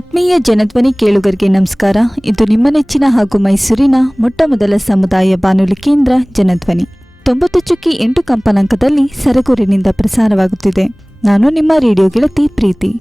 ಆತ್ಮೀಯ ಜನಧ್ವನಿ ಕೇಳುಗರಿಗೆ ನಮಸ್ಕಾರ. ಇದು ನಿಮ್ಮ ನೆಚ್ಚಿನ ಹಾಗೂ ಮೈಸೂರಿನ ಮೊಟ್ಟ ಮೊದಲ ಸಮುದಾಯ ಬಾನುಲಿ ಕೇಂದ್ರ ಜನಧ್ವನಿ. ತೊಂಬತ್ತು ಚುಕ್ಕಿ ಎಂಟು ಕಂಪನಾಂಕದಲ್ಲಿ ಸರಗೂರಿನಿಂದ ಪ್ರಸಾರವಾಗುತ್ತಿದೆ. ನಾನು ನಿಮ್ಮ ರೇಡಿಯೋ ಗೆಳತಿ ಪ್ರೀತಿ.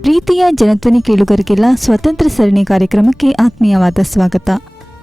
ಪ್ರೀತಿಯ ಜನಧ್ವನಿ ಕೇಳುಗರಿಗೆಲ್ಲ ಸ್ವತಂತ್ರ ಸರಣಿ ಕಾರ್ಯಕ್ರಮಕ್ಕೆ ಆತ್ಮೀಯವಾದ ಸ್ವಾಗತ.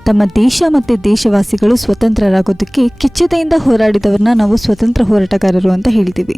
ತಮ್ಮ ದೇಶ ಮತ್ತು ದೇಶವಾಸಿಗಳು ಸ್ವತಂತ್ರರಾಗೋದಕ್ಕೆ ಕಿಚ್ಚತೆಯಿಂದ ಹೋರಾಡಿದವರನ್ನ ನಾವು ಸ್ವತಂತ್ರ ಹೋರಾಟಗಾರರು ಅಂತ ಹೇಳ್ತೀವಿ.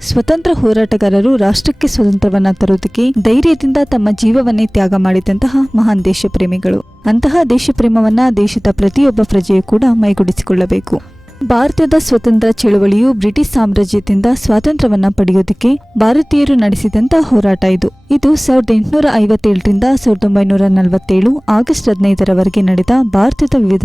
ಸ್ವತಂತ್ರ ಹೋರಾಟಗಾರರು ರಾಷ್ಟ್ರಕ್ಕೆ ಸ್ವತಂತ್ರವನ್ನ ತರೋದಕ್ಕೆ ಧೈರ್ಯದಿಂದ ತಮ್ಮ ಜೀವವನ್ನೇ ತ್ಯಾಗ ಮಾಡಿದಂತಹ ಮಹಾನ್ ದೇಶ ಪ್ರೇಮಿಗಳು ಅಂತಹ ದೇಶ ಪ್ರೇಮವನ್ನ ದೇಶದ ಪ್ರತಿಯೊಬ್ಬ ಪ್ರಜೆಯೂ ಕೂಡ ಮೈಗೂಡಿಸಿಕೊಳ್ಳಬೇಕು. ಭಾರತದ ಸ್ವತಂತ್ರ ಚಳವಳಿಯು ಬ್ರಿಟಿಷ್ ಸಾಮ್ರಾಜ್ಯದಿಂದ ಸ್ವಾತಂತ್ರ್ಯವನ್ನ ಪಡೆಯೋದಕ್ಕೆ ಭಾರತೀಯರು ನಡೆಸಿದಂತ ಹೋರಾಟ ಇದು. ಇದು ಸಾವಿರದ ಎಂಟುನೂರ ಐವತ್ತೇಳರಿಂದ ಸಾವಿರದ ಒಂಬೈನೂರ ನಲವತ್ತೇಳು ಆಗಸ್ಟ್ ಹದಿನೈದರವರೆಗೆ ನಡೆದ ಭಾರತದ ವಿವಿಧ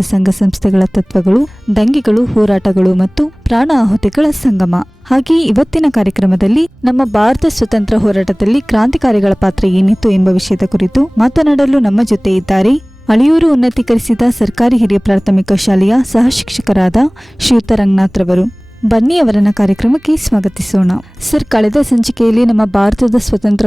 ಸಂಘ ಸಂಸ್ಥೆಗಳ ತತ್ವಗಳು, ದಂಗೆಗಳು, ಹೋರಾಟಗಳು ಮತ್ತು ಪ್ರಾಣ ಆಹುತಿಗಳ ಸಂಗಮ. ಹಾಗೆ ಇವತ್ತಿನ ಕಾರ್ಯಕ್ರಮದಲ್ಲಿ ನಮ್ಮ ಭಾರತ ಸ್ವತಂತ್ರ ಹೋರಾಟದಲ್ಲಿ ಕ್ರಾಂತಿಕಾರಿಗಳ ಪಾತ್ರ ಏನಿತ್ತು ಎಂಬ ವಿಷಯದ ಕುರಿತು ಮಾತನಾಡಲು ನಮ್ಮ ಜೊತೆ ಇದ್ದಾರೆ ಅಳಿಯೂರು ಉನ್ನತೀಕರಿಸಿದ ಸರ್ಕಾರಿ ಹಿರಿಯ ಪ್ರಾಥಮಿಕ ಶಾಲೆಯ ಸಹ ಶಿಕ್ಷಕರಾದ ಶ್ರೀಯುತ ರಂಗನಾಥ್ ರವರು. ಬನ್ನಿ ಅವರನ್ನ ಕಾರ್ಯಕ್ರಮಕ್ಕೆ ಸ್ವಾಗತಿಸೋಣ. ಸರ್, ಕಳೆದ ಸಂಚಿಕೆಯಲ್ಲಿ ನಮ್ಮ ಭಾರತದ ಸ್ವತಂತ್ರ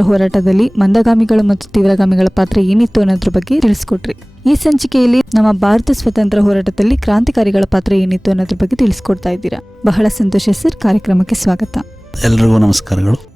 ಹೋರಾಟದಲ್ಲಿ ಮಂದಗಾಮಿಗಳು ಮತ್ತು ತೀವ್ರಗಾಮಿಗಳ ಪಾತ್ರ ಏನಿತ್ತು ಅನ್ನೋದ್ರ ಬಗ್ಗೆ ತಿಳಿಸ್ಕೊಟ್ರಿ. ಈ ಸಂಚಿಕೆಯಲ್ಲಿ ನಮ್ಮ ಭಾರತ ಸ್ವತಂತ್ರ ಹೋರಾಟದಲ್ಲಿ ಕ್ರಾಂತಿಕಾರಿಗಳ ಪಾತ್ರ ಏನಿತ್ತು ಅನ್ನೋದ್ರ ಬಗ್ಗೆ ತಿಳಿಸ್ಕೊಡ್ತಾ ಇದ್ದೀರಾ. ಬಹಳ ಸಂತೋಷ ಸರ್, ಕಾರ್ಯಕ್ರಮಕ್ಕೆ ಸ್ವಾಗತ. ಎಲ್ರಿಗೂ ನಮಸ್ಕಾರಗಳು.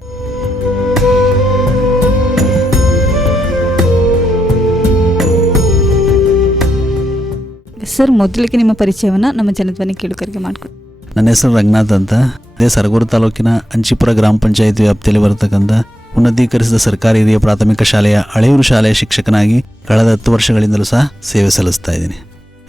ಸರ್ ಮೊದಲಿಗೆ ನಿಮ್ಮ ಪರಿಚಯವನ್ನು ನಮ್ಮ ಜನಧ್ವನಿ ಕೇಳುಗರಿಗೆ ಮಾಡಿಕೊಡಿ ನನ್ನ ಹೆಸರು ರಂಗನಾಥ್ ಅಂತ. ಇದೇ ಸರಗೂರು ತಾಲೂಕಿನ ಅಂಚಿಪುರ ಗ್ರಾಮ ಪಂಚಾಯತ್ ವ್ಯಾಪ್ತಿಯಲ್ಲಿ ಬರತಕ್ಕಂಥ ಉನ್ನತೀಕರಿಸಿದ ಸರ್ಕಾರಿ ಹಿರಿಯ ಪ್ರಾಥಮಿಕ ಶಾಲೆಯ ಹಳೆಯೂರು ಶಾಲೆಯ ಶಿಕ್ಷಕನಾಗಿ ಕಳೆದ ಹತ್ತು ವರ್ಷಗಳಿಂದಲೂ ಸಹ ಸೇವೆ ಸಲ್ಲಿಸ್ತಾ ಇದ್ದೀನಿ.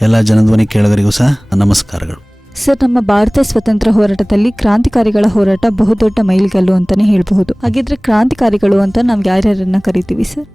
ಎಲ್ಲ ಜನಧ್ವನಿ ಕೇಳುಗರಿಗೂ ಸಹ ನಮಸ್ಕಾರಗಳು. ಸರ್ ನಮ್ಮ ಭಾರತ ಸ್ವತಂತ್ರ ಹೋರಾಟದಲ್ಲಿ ಕ್ರಾಂತಿಕಾರಿಗಳ ಹೋರಾಟ ಬಹುದೊಡ್ಡ ಮೈಲಿಗಲ್ಲು ಅಂತಲೇ ಹೇಳಬಹುದು. ಹಾಗಿದ್ರೆ ಕ್ರಾಂತಿಕಾರಿಗಳು ಅಂತ ನಾವು ಯಾರ್ಯಾರನ್ನ ಕರಿತೀವಿ ಸರ್?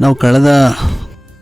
ನಾವು ಕಳೆದ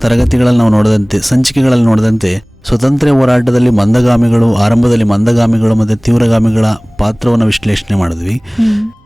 ತರಗತಿಗಳಲ್ಲಿ ನಾವು ನೋಡಿದಂತೆ ಸಂಚಿಕೆಗಳಲ್ಲಿ ನೋಡಿದಂತೆ ಸ್ವತಂತ್ರ ಹೋರಾಟದಲ್ಲಿ ಮಂದಗಾಮಿಗಳು ಆರಂಭದಲ್ಲಿ ಮಂದಗಾಮಿಗಳು ಮತ್ತು ತೀವ್ರಗಾಮಿಗಳ ಪಾತ್ರವನ್ನು ವಿಶ್ಲೇಷಣೆ ಮಾಡಿದ್ವಿ.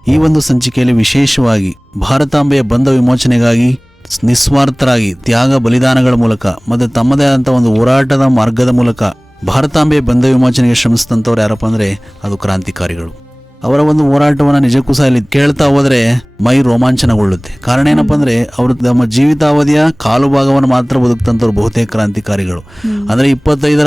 ಈ ಒಂದು ಸಂಚಿಕೆಯಲ್ಲಿ ವಿಶೇಷವಾಗಿ ಭಾರತಾಂಬೆಯ ಬಂಧ ವಿಮೋಚನೆಗಾಗಿ ನಿಸ್ವಾರ್ಥರಾಗಿ ತ್ಯಾಗ ಬಲಿದಾನಗಳ ಮೂಲಕ ಮತ್ತು ತಮ್ಮದೇ ಆದಂಥ ಒಂದು ಹೋರಾಟದ ಮಾರ್ಗದ ಮೂಲಕ ಭಾರತಾಂಬೆಯ ಬಂಧ ವಿಮೋಚನೆಗೆ ಶ್ರಮಿಸಿದಂಥವ್ರು ಯಾರಪ್ಪ ಅಂದರೆ ಅದು ಕ್ರಾಂತಿಕಾರಿಗಳು. ಅವರ ಒಂದು ಹೋರಾಟವನ್ನು ನಿಜಕ್ಕೂ ಸಹ ಇಲ್ಲಿ ಕೇಳ್ತಾ ಹೋದರೆ ಮೈ ರೋಮಾಂಚನಗೊಳ್ಳುತ್ತೆ. ಕಾರಣ ಏನಪ್ಪ ಅಂದರೆ ಅವರು ತಮ್ಮ ಜೀವಿತಾವಧಿಯ ಕಾಲು ಭಾಗವನ್ನು ಮಾತ್ರ ಬದುಕ್ತಂಥವ್ರು ಬಹುತೇಕ ಕ್ರಾಂತಿಕಾರಿಗಳು. ಅಂದರೆ ಇಪ್ಪತ್ತೈದರ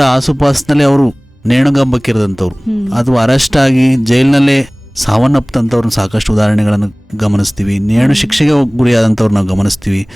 ಆಸುಪಾಸಿನಲ್ಲಿ ಅವರು ನೇಣುಗಂಬಕ್ಕಿರದಂಥವ್ರು. ಅಥವಾ ಅರೆಸ್ಟ್ ಆಗಿ ಜೈಲಿನಲ್ಲೇ ಸಾವನ್ನಪ್ಪಂಥವ್ರನ್ನ ಸಾಕಷ್ಟು ಉದಾಹರಣೆಗಳನ್ನು ಗಮನಿಸ್ತೀವಿ. ನೇಣು ಶಿಕ್ಷೆಗೆ ಗುರಿಯಾದಂಥವ್ರು ನಾವು ಗಮನಿಸ್ತೀವಿ.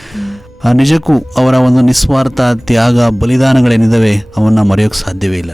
ಆ ನಿಜಕ್ಕೂ ಅವರ ಒಂದು ನಿಸ್ವಾರ್ಥ ತ್ಯಾಗ ಬಲಿದಾನಗಳೇನಿದ್ದಾವೆ ಅವನ್ನ ಮರೆಯೋಕೆ ಸಾಧ್ಯವೇ ಇಲ್ಲ.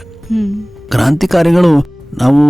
ಕ್ರಾಂತಿಕಾರಿಗಳು ನಾವು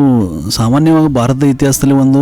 ಸಾಮಾನ್ಯವಾಗಿ ಭಾರತದ ಇತಿಹಾಸದಲ್ಲಿ ಒಂದು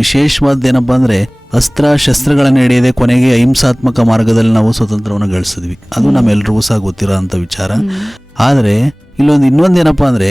ವಿಶೇಷವಾದ ಏನಪ್ಪ ಅಂದರೆ ಅಸ್ತ್ರ ಶಸ್ತ್ರಗಳನ್ನು ಹಿಡಿಯದೆ ಕೊನೆಗೆ ಅಹಿಂಸಾತ್ಮಕ ಮಾರ್ಗದಲ್ಲಿ ನಾವು ಸ್ವತಂತ್ರವನ್ನು ಗಳಿಸಿದ್ವಿ. ಅದು ನಮ್ಮೆಲ್ರಿಗೂ ಸಹ ಗೊತ್ತಿರೋ ಅಂಥ ವಿಚಾರ. ಆದರೆ ಇಲ್ಲೊಂದು ಇನ್ನೊಂದು ಏನಪ್ಪ ಅಂದರೆ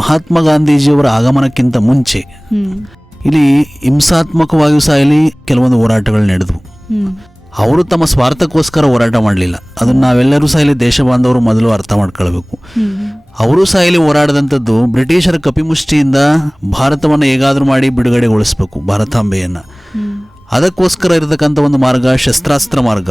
ಮಹಾತ್ಮ ಗಾಂಧೀಜಿಯವರ ಆಗಮನಕ್ಕಿಂತ ಮುಂಚೆ ಇಲ್ಲಿ ಹಿಂಸಾತ್ಮಕವಾಗಿಯೂ ಸಹ ಇಲ್ಲಿ ಕೆಲವೊಂದು ಹೋರಾಟಗಳು ನಡೆದವು. ಅವರು ತಮ್ಮ ಸ್ವಾರ್ಥಕ್ಕೋಸ್ಕರ ಹೋರಾಟ ಮಾಡಲಿಲ್ಲ. ಅದನ್ನು ನಾವೆಲ್ಲರೂ ಸಹ ಇಲ್ಲಿ ದೇಶ ಬಾಂಧವರು ಮೊದಲು ಅರ್ಥ ಮಾಡ್ಕೊಳ್ಬೇಕು. ಅವರು ಸಹ ಇಲ್ಲಿ ಹೋರಾಡಿದಂಥದ್ದು ಬ್ರಿಟಿಷರ ಕಪಿಮುಷ್ಟಿಯಿಂದ ಭಾರತವನ್ನು ಹೇಗಾದರೂ ಮಾಡಿ ಬಿಡುಗಡೆಗೊಳಿಸಬೇಕು ಭಾರತಾಂಬೆಯನ್ನು ಅದಕ್ಕೋಸ್ಕರ ಇರತಕ್ಕಂಥ ಒಂದು ಮಾರ್ಗ ಶಸ್ತ್ರಾಸ್ತ್ರ ಮಾರ್ಗ.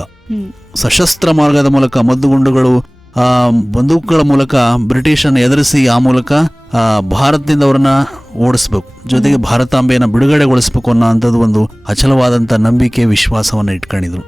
ಸಶಸ್ತ್ರ ಮಾರ್ಗದ ಮೂಲಕ ಮದ್ದುಗುಂಡುಗಳು ಆ, ಬಂದೂಕುಗಳ ಮೂಲಕ ಬ್ರಿಟಿಷರನ್ನು ಎದುರಿಸಿ ಆ ಮೂಲಕ ಆ, ಭಾರತದಿಂದ ಅವರನ್ನ ಓಡಿಸ್ಬೇಕು. ಜೊತೆಗೆ ಭಾರತಾಂಬೆಯನ್ನು ಬಿಡುಗಡೆಗೊಳಿಸ್ಬೇಕು ಅನ್ನೋ ಅಂಥದ್ದು ಒಂದು ಅಚಲವಾದಂಥ ನಂಬಿಕೆ ವಿಶ್ವಾಸವನ್ನು ಇಟ್ಕೊಂಡಿದ್ರು.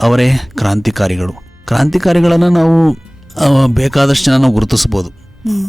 ಅವರೇ ಕ್ರಾಂತಿಕಾರಿಗಳು. ಕ್ರಾಂತಿಕಾರಿಗಳನ್ನು ನಾವು ಬೇಕಾದಷ್ಟು ಜನ ನಾವು ಗುರುತಿಸ್ಬೋದು.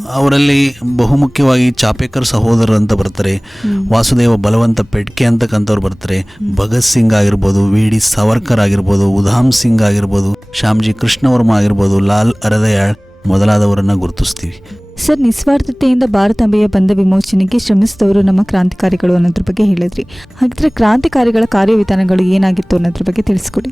ಅವರಲ್ಲಿ ಬಹುಮುಖ್ಯವಾಗಿ ಚಾಪೇಕರ್ ಸಹೋದರರು ಅಂತ ಬರ್ತಾರೆ. ವಾಸುದೇವ ಬಲವಂತ ಪೆಟ್ಕೆ ಅಂತಕ್ಕಂಥವ್ರು ಬರ್ತಾರೆ. ಭಗತ್ ಸಿಂಗ್ ಆಗಿರ್ಬೋದು ವಿ ಡಿ ಸಾವರ್ಕರ್ ಆಗಿರ್ಬೋದು, ಉಧಾಮ್ ಸಿಂಗ್ ಆಗಿರ್ಬೋದು, ಶ್ಯಾಮ್ಜಿ ಕೃಷ್ಣವರ್ಮ ಆಗಿರ್ಬೋದು, ಲಾಲ್ ಅರದಯಾಳ್ ಮೊದಲಾದವರನ್ನ ಗುರುತಿಸ್ತೀವಿ. ಸರ್, ನಿಸ್ವಾರ್ಥತೆಯಿಂದ ಭಾರತಾಂಬೆಯ ಬಂದ ವಿಮೋಚನೆಗೆ ಶ್ರಮಿಸಿದವರು ನಮ್ಮ ಕ್ರಾಂತಿಕಾರಿಗಳು ಅನ್ನೋದ್ರ ಬಗ್ಗೆ ಹೇಳಿದ್ರಿ. ಹಾಗಿದ್ರೆ ಕ್ರಾಂತಿಕಾರಿಗಳ ಕಾರ್ಯವಿಧಾನಗಳು ಏನಾಗಿತ್ತು ಅನ್ನೋದ್ರ ಬಗ್ಗೆ ತಿಳಿಸ್ಕೊಡಿ.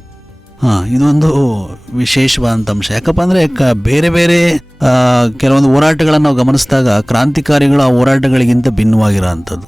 ಹಾಂ ಇದೊಂದು ವಿಶೇಷವಾದಂಥ ಅಂಶ. ಯಾಕಪ್ಪ ಅಂದರೆ ಕ ಬೇರೆ ಬೇರೆ ಕೆಲವೊಂದು ಹೋರಾಟಗಳನ್ನು ನಾವು ಗಮನಿಸಿದಾಗ ಕ್ರಾಂತಿಕಾರಿಗಳು ಆ ಹೋರಾಟಗಳಿಗಿಂತ ಭಿನ್ನವಾಗಿರೋ ಅಂಥದ್ದು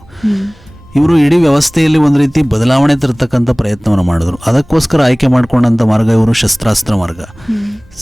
ಇವರು ಇಡೀ ವ್ಯವಸ್ಥೆಯಲ್ಲಿ ಒಂದು ರೀತಿ ಬದಲಾವಣೆ ತರತಕ್ಕಂಥ ಪ್ರಯತ್ನವನ್ನು ಮಾಡಿದ್ರು. ಅದಕ್ಕೋಸ್ಕರ ಆಯ್ಕೆ ಮಾಡಿಕೊಂಡಂಥ ಮಾರ್ಗ ಇವರು ಶಸ್ತ್ರಾಸ್ತ್ರ ಮಾರ್ಗ.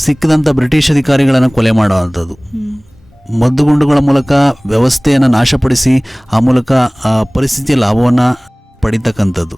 ಸಿಕ್ಕಿದಂಥ ಬ್ರಿಟಿಷ್ ಅಧಿಕಾರಿಗಳನ್ನು ಕೊಲೆ ಮಾಡುವಂಥದ್ದು. ಮದ್ದುಗುಂಡುಗಳ ಮೂಲಕ ವ್ಯವಸ್ಥೆಯನ್ನು ನಾಶಪಡಿಸಿ ಆ ಮೂಲಕ ಪರಿಸ್ಥಿತಿಯ ಲಾಭವನ್ನು ಪಡಿತಕ್ಕಂಥದ್ದು.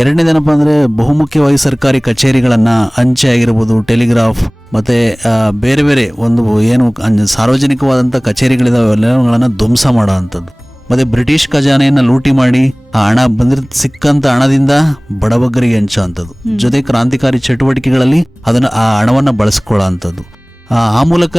ಎರಡನೇದೇನಪ್ಪ ಅಂದರೆ ಬಹುಮುಖ್ಯವಾಗಿ ಸರ್ಕಾರಿ ಕಚೇರಿಗಳನ್ನು ಅಂಚೆ ಆಗಿರ್ಬೋದು ಟೆಲಿಗ್ರಾಫ್ ಮತ್ತು ಬೇರೆ ಬೇರೆ ಒಂದು ಏನು ಸಾರ್ವಜನಿಕವಾದಂಥ ಕಚೇರಿಗಳಿದಾವೆ ಎಲ್ಲಗಳನ್ನು ಧ್ವಂಸ ಮಾಡೋವಂಥದ್ದು. ಮತ್ತೆ ಬ್ರಿಟಿಷ್ ಖಜಾನೆಯನ್ನು ಲೂಟಿ ಮಾಡಿ ಆ ಹಣ ಬಂದಿರ ಸಿಕ್ಕಂಥ ಹಣದಿಂದ ಬಡಬಗ್ಗರಿಗೆ ಹಂಚುವಂಥದ್ದು. ಜೊತೆ ಕ್ರಾಂತಿಕಾರಿ ಚಟುವಟಿಕೆಗಳಲ್ಲಿ ಅದನ್ನು ಆ ಹಣವನ್ನು ಬಳಸ್ಕೊಳ್ಳೋ ಅಂಥದ್ದು ಆ ಆ ಮೂಲಕ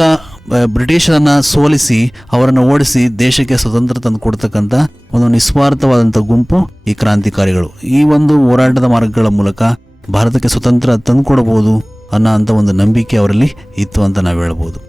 ಬ್ರಿಟಿಷರನ್ನ ಸೋಲಿಸಿ ಅವರನ್ನು ಓಡಿಸಿ ದೇಶಕ್ಕೆ ಸ್ವತಂತ್ರ ತಂದು ಕೊಡ್ತಕ್ಕಂಥ ಒಂದು ನಿಸ್ವಾರ್ಥವಾದಂಥ ಗುಂಪು ಈ ಕ್ರಾಂತಿಕಾರಿಗಳು. ಈ ಒಂದು ಹೋರಾಟದ ಮಾರ್ಗಗಳ ಮೂಲಕ ಭಾರತಕ್ಕೆ ಸ್ವತಂತ್ರ ತಂದುಕೊಡಬಹುದು ಅನ್ನೋ ಅಂಥ ಒಂದು ನಂಬಿಕೆ ಅವರಲ್ಲಿ ಇತ್ತು ಅಂತ ನಾವು ಹೇಳ್ಬೋದು.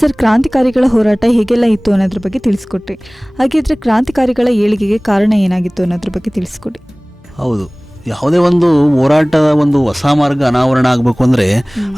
ಸರ್ ಕ್ರಾಂತಿಕಾರಿಗಳ ಹೋರಾಟ ಹೇಗೆಲ್ಲ ಇತ್ತು ಅನ್ನೋದ್ರ ಬಗ್ಗೆ ತಿಳಿಸ್ಕೊಟ್ರಿ. ಹಾಗಿದ್ರೆ ಕ್ರಾಂತಿಕಾರಿಗಳ ಏಳಿಗೆಗೆ ಕಾರಣ ಏನಾಗಿತ್ತು ಅನ್ನೋದ್ರ ಬಗ್ಗೆ ತಿಳಿಸ್ಕೊಡಿ. ಹೌದು. ಯಾವುದೇ ಒಂದು ಹೋರಾಟದ ಒಂದು ಹೊಸ ಮಾರ್ಗ ಅನಾವರಣ ಆಗಬೇಕು ಅಂದರೆ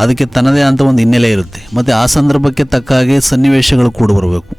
ಅದಕ್ಕೆ ತನ್ನದೇ ಅಂತ ಒಂದು ಹಿನ್ನೆಲೆ ಇರುತ್ತೆ. ಮತ್ತು ಆ ಸಂದರ್ಭಕ್ಕೆ ತಕ್ಕ ಹಾಗೆ ಸನ್ನಿವೇಶಗಳು ಕೂಡ ಬರಬೇಕು.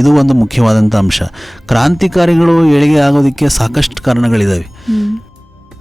ಇದು ಒಂದು ಮುಖ್ಯವಾದಂಥ ಅಂಶ. ಕ್ರಾಂತಿಕಾರಿಗಳು ಏಳಿಗೆ ಆಗೋದಕ್ಕೆ ಸಾಕಷ್ಟು ಕಾರಣಗಳಿದ್ದಾವೆ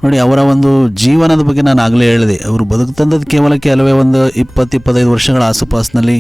ನೋಡಿ ಅವರ ಒಂದು ಜೀವನದ ಬಗ್ಗೆ ನಾನು ಆಗಲೇ ಹೇಳಿದೆ. ಅವರು ಬದುಕ್ತಂಥದ್ದು ಕೇವಲ ಕೆಲವೇ ಒಂದು ಇಪ್ಪತ್ತು ಇಪ್ಪತ್ತೈದು ವರ್ಷಗಳ ಆಸುಪಾಸಿನಲ್ಲಿ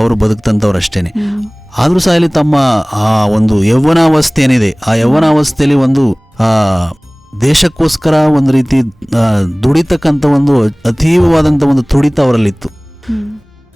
ಅವರು ಬದುಕ್ತಂಥವ್ರು ಅಷ್ಟೇ ಆದರೂ ಸಹ ಇಲ್ಲಿ ತಮ್ಮ ಆ ಒಂದು ಯೌವನಾವಸ್ಥೆ ಏನಿದೆ ಆ ಯೌವನಾವಸ್ಥೆಯಲ್ಲಿ ಒಂದು ದೇಶಕ್ಕೋಸ್ಕರ ಒಂದು ರೀತಿ ದುಡಿತಕ್ಕಂಥ ಒಂದು ಅತೀವವಾದಂಥ ಒಂದು ತುಡಿತ ಅವರಲ್ಲಿತ್ತು.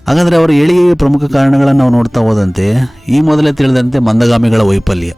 ಹಾಗಾದ್ರೆ ಅವರ ಏಳಿಗೆಗೆ ಪ್ರಮುಖ ಕಾರಣಗಳನ್ನು ನಾವು ನೋಡ್ತಾ ಹೋದಂತೆ ಈ ಮೊದಲೇ ತಿಳಿದಂತೆ ಮಂದಗಾಮಿಗಳ ವೈಫಲ್ಯ.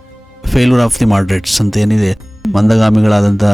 ಫೇಲ್ಯೂರ್ ಆಫ್ ದಿ ಮಾಡ್ರೇಟ್ಸ್ ಅಂತ ಏನಿದೆ. ಮಂದಗಾಮಿಗಳಾದಂಥ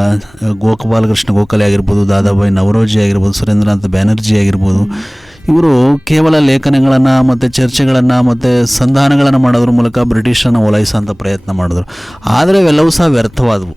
ಗೋಪಾಲಕೃಷ್ಣ ಗೋಖಲೆ ಆಗಿರ್ಬೋದು ದಾದಾಬಾಯಿ ನವರೋಜಿ ಆಗಿರ್ಬೋದು ಸುರೇಂದ್ರನಾಥ್ ಬ್ಯಾನರ್ಜಿ ಆಗಿರ್ಬೋದು ಇವರು ಕೇವಲ ಲೇಖನಗಳನ್ನು ಮತ್ತು ಚರ್ಚೆಗಳನ್ನು ಮತ್ತು ಸಂಧಾನಗಳನ್ನು ಮಾಡೋದ್ರ ಮೂಲಕ ಬ್ರಿಟಿಷರನ್ನು ಓಲೈಸೋಂಥ ಪ್ರಯತ್ನ ಮಾಡಿದ್ರು. ಆದರೆ ಅವೆಲ್ಲವೂ ಸಹ ವ್ಯರ್ಥವಾದವು.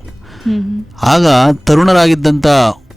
ಆಗ ತರುಣರಾಗಿದ್ದಂಥ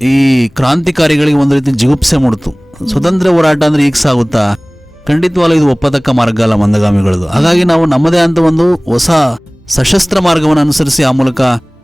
ಈ ಕ್ರಾಂತಿಕಾರಿಗಳಿಗೆ ಒಂದು ರೀತಿ ಜಿಗುಪ್ಸೆ ಮೂಡ್ತು. ಸ್ವತಂತ್ರ ಹೋರಾಟ ಅಂದ್ರೆ ಈಗ ಸಾಗುತ್ತಾ? ಖಂಡಿತವಾಗ್ಲೂ ಇದು ಒಪ್ಪತಕ್ಕ ಮಾರ್ಗ ಅಲ್ಲ ಮಂದಗಾಮಿಗಳದು. ಹಾಗಾಗಿ ನಾವು ನಮ್ಮದೇ ಅಂತ ಒಂದು ಹೊಸ ಸಶಸ್ತ್ರ ಮಾರ್ಗವನ್ನು ಅನುಸರಿಸಿ ಆ ಮೂಲಕ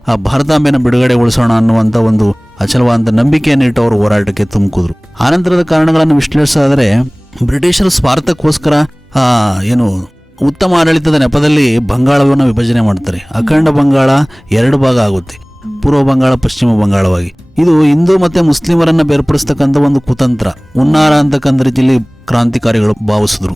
ಆ ಭಾರತಾಂಬೆನ ಬಿಡುಗಡೆಗೊಳಿಸೋಣ ಅನ್ನುವಂಥ ಒಂದು ಅಚಲವಾದಂಥ ನಂಬಿಕೆಯನ್ನು ಇಟ್ಟು ಅವರು ಹೋರಾಟಕ್ಕೆ ತುಮಕಿದ್ರು ಆನಂತರದ ಕಾರಣಗಳನ್ನು ವಿಶ್ಲೇಷಿಸಿದರೆ ಬ್ರಿಟಿಷರ ಸ್ವಾರ್ಥಕ್ಕೋಸ್ಕರ, ಆ, ಏನು ಉತ್ತಮ ಆಡಳಿತದ ನೆಪದಲ್ಲಿ ಬಂಗಾಳವನ್ನು ವಿಭಜನೆ ಮಾಡ್ತಾರೆ. ಅಖಂಡ ಬಂಗಾಳ ಎರಡು ಭಾಗ ಆಗುತ್ತೆ. ಪೂರ್ವ ಬಂಗಾಳ, ಪಶ್ಚಿಮ ಬಂಗಾಳವಾಗಿ. ಇದು ಹಿಂದೂ ಮತ್ತೆ ಮುಸ್ಲಿಮರನ್ನು ಬೇರ್ಪಡಿಸ್ತಕ್ಕಂಥ ಒಂದು ಕುತಂತ್ರ. ಉನ್ನಾರ ಅಂತಕ್ಕಂಥ ರೀತಿಯಲ್ಲಿ ಕ್ರಾಂತಿಕಾರಿಗಳು ಭಾವಿಸಿದ್ರು.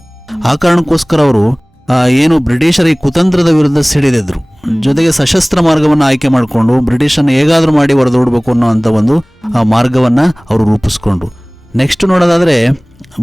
ಆ ಕಾರಣಕ್ಕೋಸ್ಕರ ಅವರು ಏನು ಬ್ರಿಟಿಷರ ಈ ಕುತಂತ್ರದ ವಿರುದ್ಧ ಸಿಡಿದಿದ್ರು. ಜೊತೆಗೆ ಸಶಸ್ತ್ರ ಮಾರ್ಗವನ್ನು ಆಯ್ಕೆ ಮಾಡಿಕೊಂಡು ಬ್ರಿಟಿಷನ್ನು ಹೇಗಾದರೂ ಮಾಡಿ ಹೊರದೋಡ್ಬೇಕು ಅನ್ನೋವಂಥ ಒಂದು, ಆ, ಮಾರ್ಗವನ್ನ ಅವರು ರೂಪಿಸ್ಕೊಂಡ್ರು ನೆಕ್ಸ್ಟ್ ನೋಡೋದಾದ್ರೆ,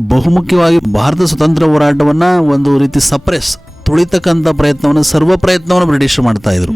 ಬಹುಮುಖ್ಯವಾಗಿ ಭಾರತ ಸ್ವತಂತ್ರ ಹೋರಾಟವನ್ನ ಒಂದು ರೀತಿ ಸಪ್ರೆಸ್, ತುಳಿತಕ್ಕಂಥ ಪ್ರಯತ್ನವನ್ನು, ಸರ್ವ ಪ್ರಯತ್ನವನ್ನು ಬ್ರಿಟಿಷರು ಮಾಡ್ತಾ ಇದ್ರು.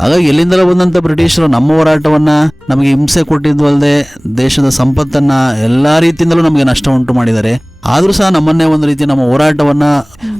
ಹಾಗಾಗಿ ಎಲ್ಲಿಂದಲೂ ಬಂದಂಥ ಬ್ರಿಟಿಷರು ನಮ್ಮ ಹೋರಾಟವನ್ನ ನಮಗೆ ಹಿಂಸೆ ಕೊಟ್ಟಿದ್ದು ಅಲ್ಲದೆ ದೇಶದ ಸಂಪತ್ತನ್ನ ಎಲ್ಲಾ ರೀತಿಯಿಂದಲೂ ನಮಗೆ ನಷ್ಟ ಉಂಟು ಮಾಡಿದ್ದಾರೆ. ಆದರೂ ಸಹ ನಮ್ಮನ್ನೇ ಒಂದು ರೀತಿ ನಮ್ಮ ಹೋರಾಟವನ್ನ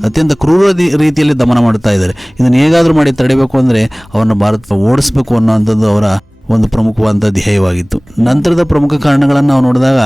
ಅತ್ಯಂತ ಕ್ರೂರ ರೀತಿಯಲ್ಲಿ ದಮನ ಮಾಡ್ತಾ ಇದ್ದಾರೆ. ಇದನ್ನು ಹೇಗಾದರೂ ಮಾಡಿ ತಡಿಬೇಕು ಅಂದ್ರೆ ಅವರನ್ನು ಭಾರತ ಓಡಿಸ್ಬೇಕು ಅನ್ನೋಂಥದ್ದು ಅವರ ಒಂದು ಪ್ರಮುಖವಾದ ಧ್ಯೇಯವಾಗಿತ್ತು. ನಂತರದ ಪ್ರಮುಖ ಕಾರಣಗಳನ್ನು ನಾವು ನೋಡಿದಾಗ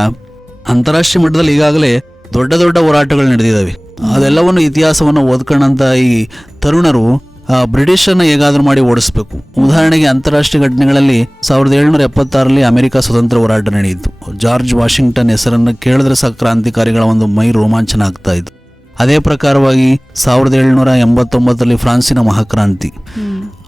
ಅಂತಾರಾಷ್ಟ್ರೀಯ ಮಟ್ಟದಲ್ಲಿ ಈಗಾಗಲೇ ದೊಡ್ಡ ದೊಡ್ಡ ಹೋರಾಟಗಳು ನಡೆದಿದ್ದಾವೆ. ಅದೆಲ್ಲವನ್ನು ಇತಿಹಾಸವನ್ನು ಓದ್ಕೊಂಡಂತ ಈ ತರುಣರು ಬ್ರಿಟಿಷರನ್ನ ಹೇಗಾದ್ರೂ ಮಾಡಿ ಓಡಿಸಬೇಕು. ಉದಾಹರಣೆಗೆ ಅಂತಾರಾಷ್ಟ್ರೀಯ ಘಟನೆಗಳಲ್ಲಿ ಸಾವಿರದ ಏಳ್ನೂರ ಎಪ್ಪತ್ತಾರರಲ್ಲಿ ಅಮೆರಿಕ ಸ್ವತಂತ್ರ ಹೋರಾಟ ನಡೆಯಿತು. ಜಾರ್ಜ್ ವಾಷಿಂಗ್ಟನ್ ಹೆಸರನ್ನು ಕೇಳಿದ್ರೆ ಸಹ ಕ್ರಾಂತಿಕಾರಿಗಳ ಒಂದು ಮೈ ರೋಮಾಂಚನ ಆಗ್ತಾ ಇತ್ತು. ಅದೇ ಪ್ರಕಾರವಾಗಿ ಸಾವಿರದ ಏಳ್ನೂರ ಎಂಬತ್ತೊಂಬತ್ತರಲ್ಲಿ ಫ್ರಾನ್ಸಿನ ಮಹಾಕ್ರಾಂತಿ.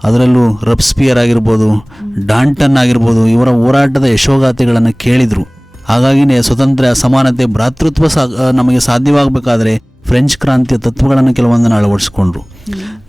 ಅದರಲ್ಲೂ ರಬ್ಸ್ಪಿಯರ್ ಆಗಿರ್ಬೋದು, ಡಾಂಟನ್ ಆಗಿರ್ಬೋದು, ಇವರ ಹೋರಾಟದ ಯಶೋಗಾಥೆಗಳನ್ನು ಕೇಳಿದ್ರು. ಹಾಗಾಗಿನೇ ಸ್ವತಂತ್ರ ಸಮಾನತೆ ಭ್ರಾತೃತ್ವ ಸಾ ನಮಗೆ ಸಾಧ್ಯವಾಗಬೇಕಾದ್ರೆ ಫ್ರೆಂಚ್ ಕ್ರಾಂತಿಯ ತತ್ವಗಳನ್ನು ಕೆಲವೊಂದನ್ನು ಅಳವಡಿಸಿಕೊಂಡ್ರು.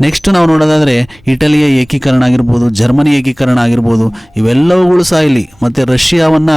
ನೆಕ್ಸ್ಟ್ ನಾವು ನೋಡೋದಾದ್ರೆ ಇಟಲಿಯ ಏಕೀಕರಣ ಆಗಿರ್ಬೋದು ಜರ್ಮನಿ ಏಕೀಕರಣ ಆಗಿರ್ಬೋದು ಇವೆಲ್ಲವುಗಳು ಸಹ ಇಲ್ಲಿ ಮತ್ತೆ ರಷ್ಯಾವನ್ನ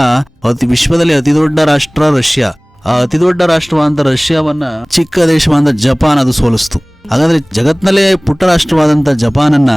ಅತಿ ವಿಶ್ವದಲ್ಲಿ ಅತಿ ದೊಡ್ಡ ರಾಷ್ಟ್ರ ರಷ್ಯಾ. ಆ ಅತಿ ದೊಡ್ಡ ರಾಷ್ಟ್ರವಾದಂಥ ರಷ್ಯಾವನ್ನ ಚಿಕ್ಕ ದೇಶವಾದ ಜಪಾನ್ ಅದು ಸೋಲಿಸ್ತು. ಹಾಗಾದ್ರೆ ಜಗತ್ನಲ್ಲೇ ಪುಟ್ಟ ರಾಷ್ಟ್ರವಾದಂಥ ಜಪಾನನ್ನು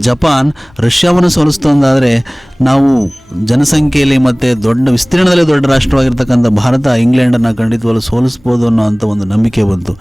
ಜಪಾನ್ ರಷ್ಯಾವನ್ನು ಸೋಲಿಸ್ತು ಅಂದಾದ್ರೆ ನಾವು ಜನಸಂಖ್ಯೆಯಲ್ಲಿ ಮತ್ತೆ ದೊಡ್ಡ ವಿಸ್ತೀರ್ಣದಲ್ಲಿ ದೊಡ್ಡ ರಾಷ್ಟ್ರವಾಗಿರ್ತಕ್ಕಂಥ ಭಾರತ ಇಂಗ್ಲೆಂಡನ್ನು ಖಂಡಿತವಾಗ್ಲೂ ಸೋಲಿಸ್ಬೋದು ಅನ್ನೋ ಒಂದು ನಂಬಿಕೆ ಬಂತು.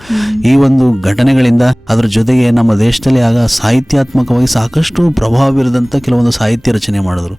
ಈ ಒಂದು ಘಟನೆಗಳಿಂದ ಅದರ ಜೊತೆಗೆ ನಮ್ಮ ದೇಶದಲ್ಲಿ ಆಗ ಸಾಹಿತ್ಯಾತ್ಮಕವಾಗಿ ಸಾಕಷ್ಟು ಪ್ರಭಾವ ಬೀರದಂಥ ಕೆಲವೊಂದು ಸಾಹಿತ್ಯ ರಚನೆ ಮಾಡಿದ್ರು.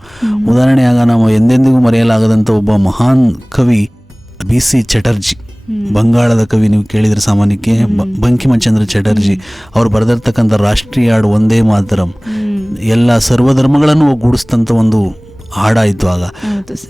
ಉದಾಹರಣೆ ಆಗ ನಾವು ಎಂದೆಂದಿಗೂ ಮರೆಯಲಾಗದಂಥ ಒಬ್ಬ ಮಹಾನ್ ಕವಿ ಬಿ ಸಿ ಚಟರ್ಜಿ. ಬಂಗಾಳದ ಕವಿ ನೀವು ಕೇಳಿದ್ರೆ ಸಾಮಾನ್ಯಕ್ಕೆ ಬಂಕಿಮಚಂದ್ರ ಚಟರ್ಜಿ ಅವ್ರು ಬರೆದಿರ್ತಕ್ಕಂಥ ರಾಷ್ಟ್ರೀಯ ಹಾಡು ಒಂದೇ ಮಾತರಂ ಎಲ್ಲ ಸರ್ವಧರ್ಮಗಳನ್ನು ಒಗ್ಗೂಡಿಸಿದಂಥ ಒಂದು ಹಾಡಾಯಿತು ಆಗ.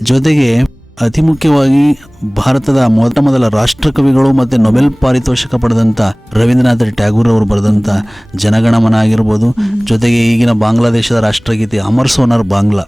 ಜೊತೆಗೆ ಅತಿ ಮುಖ್ಯವಾಗಿ ಭಾರತದ ಮೊದಲ ಮೊದಲ ರಾಷ್ಟ್ರಕವಿಗಳು ಮತ್ತು ನೊಬೆಲ್ ಪಾರಿತೋಷಕ ಪಡೆದಂಥ ರವೀಂದ್ರನಾಥ್ ಟ್ಯಾಗೂರ್ ಅವರು ಬರೆದಂಥ ಜನಗಣಮನ ಆಗಿರ್ಬೋದು. ಜೊತೆಗೆ ಈಗಿನ ಬಾಂಗ್ಲಾದೇಶದ ರಾಷ್ಟ್ರಗೀತೆ ಅಮರ್ ಸೋನಾರ್ ಬಾಂಗ್ಲಾ.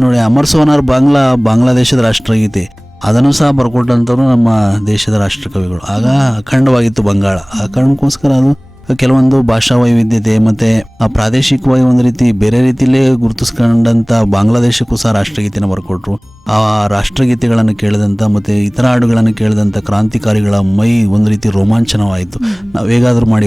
ನೋಡಿ ಅಮರ್ ಸೋನಾರ್ ಬಾಂಗ್ಲಾ ಬಾಂಗ್ಲಾದೇಶದ ರಾಷ್ಟ್ರಗೀತೆ. ಅದನ್ನು ಸಹ ಬರ್ಕೊಟ್ಟಂಥವ್ರು ನಮ್ಮ ದೇಶದ ರಾಷ್ಟ್ರಕವಿಗಳು. ಆಗ ಅಖಂಡವಾಗಿತ್ತು ಬಂಗಾಳ. ಆ ಕಾರಣಕ್ಕೋಸ್ಕರ ಅದು ಕೆಲವೊಂದು ಭಾಷಾ ವೈವಿಧ್ಯತೆ ಮತ್ತೆ ಆ ಪ್ರಾದೇಶಿಕವಾಗಿ ಒಂದು ರೀತಿ ಬೇರೆ ರೀತಿಯಲ್ಲೇ ಗುರುತಿಸ್ಕೊಂಡಂಥ ಬಾಂಗ್ಲಾದೇಶಕ್ಕೂ ಸಹ ರಾಷ್ಟ್ರಗೀತೆನ ಬರ್ಕೊಟ್ರು. ಆ ರಾಷ್ಟ್ರಗೀತೆಗಳನ್ನು ಕೇಳಿದಂಥ ಮತ್ತು ಇತರ ಹಾಡುಗಳನ್ನು ಕೇಳಿದಂಥ ಕ್ರಾಂತಿಕಾರಿಗಳ ಮೈ ಒಂದು ರೀತಿ ರೋಮಾಂಚನವಾಯಿತು. ನಾವು ಹೇಗಾದರೂ ಮಾಡಿ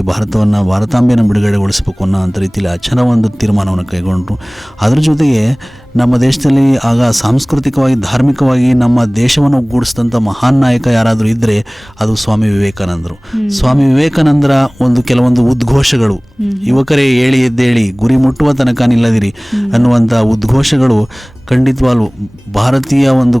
ಭಾರತವನ್ನು ಭಾರತಾಂಬೆಯನ್ನು ಬಿಡುಗಡೆಗೊಳಿಸ್ಬೇಕು ಅನ್ನೋ ಅಂಥ ರೀತಿಯಲ್ಲಿ ಅಚನ ಒಂದು ತೀರ್ಮಾನವನ್ನು ಕೈಗೊಂಡರು. ಅದ್ರ ಜೊತೆಗೆ ನಮ್ಮ ದೇಶದಲ್ಲಿ ಆಗ ಸಾಂಸ್ಕೃತಿಕವಾಗಿ ಧಾರ್ಮಿಕವಾಗಿ ನಮ್ಮ ದೇಶವನ್ನು ಒಗ್ಗೂಡಿಸಿದಂಥ ಮಹಾನ್ ನಾಯಕ ಯಾರಾದರೂ ಇದ್ದರೆ ಅದು ಸ್ವಾಮಿ ವಿವೇಕಾನಂದರು. ಸ್ವಾಮಿ ವಿವೇಕಾನಂದರ ಒಂದು ಕೆಲವೊಂದು ಉದ್ಘೋಷಗಳು. ಯುವಕರೇ ಏಳಿ ಎದ್ದೇಳಿ ಗುರಿ ಮುಟ್ಟುವ ತನಕ ನಿಲ್ಲದಿರಿ ಅನ್ನುವಂಥ ಉದ್ಘೋಷಗಳು ಖಂಡಿತವಾಗ್ಲೂ ಭಾರತೀಯ ಒಂದು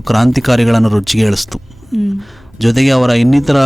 ಕ್ರಾಂತಿಕಾರಿಗಳನ್ನು ರುಚಿಗೆ ಇಳಿಸ್ತು ಜೊತೆಗೆ ಅವರ ಇನ್ನಿತರ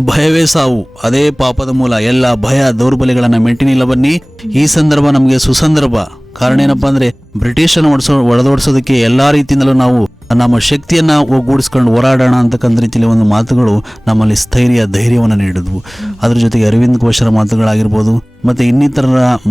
ಭಯವೇ ಸಾವು ಅದೇ ಪಾಪದ ಮೂಲ ಎಲ್ಲ ಭಯ ದೌರ್ಬಲ್ಯಗಳನ್ನು ಮೆಟ್ಟಿನಿಲ್ಲ ಬನ್ನಿ. ಈ ಸಂದರ್ಭ ನಮಗೆ ಸುಸಂದರ್ಭ. ಕಾರಣ ಏನಪ್ಪ ಅಂದ್ರೆ ಬ್ರಿಟಿಷನ್ನು ಒಡಿಸೋ ಒಡೆದೋಡಿಸೋದಕ್ಕೆ ಎಲ್ಲಾ ರೀತಿಯಿಂದಲೂ ನಾವು ನಮ್ಮ ಶಕ್ತಿಯನ್ನ ಒಗ್ಗೂಡಿಸ್ಕೊಂಡು ಹೋರಾಡೋಣ ಅಂತಕ್ಕಂಥ ರೀತಿಯಲ್ಲಿ ಒಂದು ಮಾತುಗಳು ನಮ್ಮಲ್ಲಿ ಸ್ಥೈರ್ಯ, ಧೈರ್ಯವನ್ನು ನೀಡಿದ್ವು. ಅದ್ರ ಜೊತೆಗೆ ಅರವಿಂದ್ ಘೋಷರ ಮಾತುಗಳಾಗಿರ್ಬೋದು, ಮತ್ತೆ ಇನ್ನಿತರ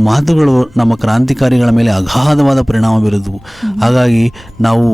ಮಾತುಗಳು ನಮ್ಮ ಕ್ರಾಂತಿಕಾರಿಗಳ ಮೇಲೆ ಅಗಾಧವಾದ ಪರಿಣಾಮ ಬೀರಿದ್ವು. ಹಾಗಾಗಿ ನಾವು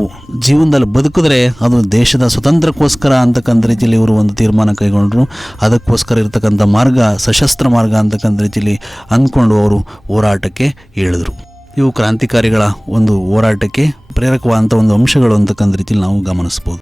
ಜೀವನದಲ್ಲಿ ಬದುಕಿದ್ರೆ ಅದು ದೇಶದ ಸ್ವತಂತ್ರಕ್ಕೋಸ್ಕರ ಅಂತಕ್ಕಂಥ ರೀತಿಯಲ್ಲಿ ಇವರು ಒಂದು ತೀರ್ಮಾನ ಕೈಗೊಂಡ್ರು. ಅದಕ್ಕೋಸ್ಕರ ಇರತಕ್ಕಂಥ ಮಾರ್ಗ ಸಶಸ್ತ್ರ ಮಾರ್ಗ ಅಂತಕ್ಕಂಥ ರೀತಿಯಲ್ಲಿ ಅಂದ್ಕೊಂಡು ಅವರು ಹೋರಾಟಕ್ಕೆ ಇಳಿದ್ರು. ಇವು ಕ್ರಾಂತಿಕಾರಿಗಳ ಒಂದು ಹೋರಾಟಕ್ಕೆ ಪ್ರೇರಕವಾದಂಥ ಒಂದು ಅಂಶಗಳು ಅಂತಕ್ಕಂಥ ರೀತಿಯಲ್ಲಿ ನಾವು ಗಮನಿಸ್ಬೋದು.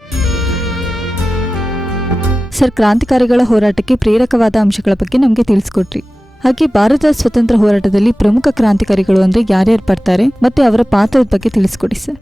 ಸರ್ ಕ್ರಾಂತಿಕಾರಿಗಳ ಹೋರಾಟಕ್ಕೆ ಪ್ರೇರಕವಾದ ಅಂಶಗಳ ಬಗ್ಗೆ ನಮಗೆ ತಿಳಿಸ್ಕೊಟ್ರಿ. ಹಾಗೆ ಭಾರತದ ಸ್ವತಂತ್ರ ಹೋರಾಟದಲ್ಲಿ ಪ್ರಮುಖ ಕ್ರಾಂತಿಕಾರಿಗಳು ಅಂದರೆ ಯಾರ್ಯಾರು ಬರ್ತಾರೆ ಮತ್ತು ಅವರ ಪಾತ್ರದ ಬಗ್ಗೆ ತಿಳಿಸ್ಕೊಡಿ ಸರ್.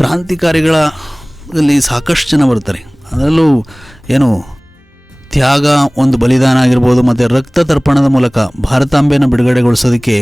ಕ್ರಾಂತಿಕಾರಿಗಳದಲ್ಲಿ ಸಾಕಷ್ಟು ಜನ ಬರ್ತಾರೆ ಅದರಲ್ಲೂ ಏನು ತ್ಯಾಗ ಒಂದು ಬಲಿದಾನ ಆಗಿರ್ಬೋದು ಮತ್ತು ರಕ್ತ ತರ್ಪಣದ ಮೂಲಕ ಭಾರತಾಂಬೆಯನ್ನು ಬಿಡುಗಡೆಗೊಳಿಸೋದಕ್ಕೆ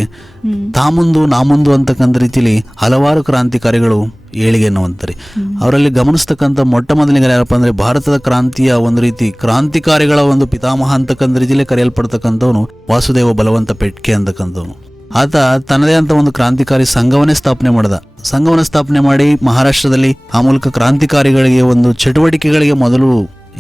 ತಾಮುಂದು, ನಾಮುಂದು ಅಂತಕ್ಕಂಥ ರೀತಿಯಲ್ಲಿ ಹಲವಾರು ಕ್ರಾಂತಿಕಾರಿಗಳು ಏಳಿಗೆಯನ್ನು ಅನ್ನುವಂತಾರೆ ಅವರಲ್ಲಿ ಗಮನಿಸ್ತಕ್ಕಂಥ ಮೊಟ್ಟ ಮೊದಲಿಗೆ ಯಾರಪ್ಪ ಅಂದರೆ ಭಾರತದ ಕ್ರಾಂತಿಯ ಒಂದು ರೀತಿ ಕ್ರಾಂತಿಕಾರಿಗಳ ಒಂದು ಪಿತಾಮಹ ಅಂತಕ್ಕಂಥ ರೀತಿಯಲ್ಲೇ ಕರೆಯಲ್ಪಡ್ತಕ್ಕಂಥವನು ವಾಸುದೇವ ಬಲವಂತ ಪೆಟ್ಕೆ ಅಂತಕ್ಕಂಥವನು. ಆತ ತನ್ನದೇ ಅಂತ ಒಂದು ಕ್ರಾಂತಿಕಾರಿ ಸಂಘವನ್ನೇ ಸ್ಥಾಪನೆ ಮಾಡಿದ. ಸಂಘವನ್ನು ಸ್ಥಾಪನೆ ಮಾಡಿ ಮಹಾರಾಷ್ಟ್ರದಲ್ಲಿ ಆ ಮೂಲಕ ಕ್ರಾಂತಿಕಾರಿಗಳಿಗೆ ಒಂದು ಚಟುವಟಿಕೆಗಳಿಗೆ ಮೊದಲು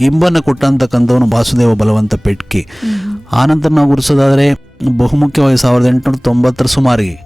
ಇಂಬನ್ನು ಕೊಟ್ಟಂತಕ್ಕಂಥವನು ವಾಸುದೇವ ಬಲವಂತ ಪೆಟ್ಕಿ. ಆನಂತರ ನಾವು ಗುರುಸೋದಾದರೆ ಬಹುಮುಖ್ಯವಾಗಿ ಸಾವಿರದ ಎಂಟುನೂರ ತೊಂಬತ್ತರ ಸುಮಾರಿಗೆ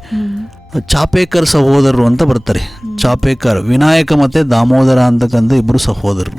ಚಾಪೇಕರ್ ಸಹೋದರರು ಅಂತ ಬರ್ತಾರೆ. ಚಾಪೇಕರ್, ವಿನಾಯಕ ಮತ್ತು ದಾಮೋದರ ಅಂತಕ್ಕಂಥ ಇಬ್ಬರು ಸಹೋದರರು.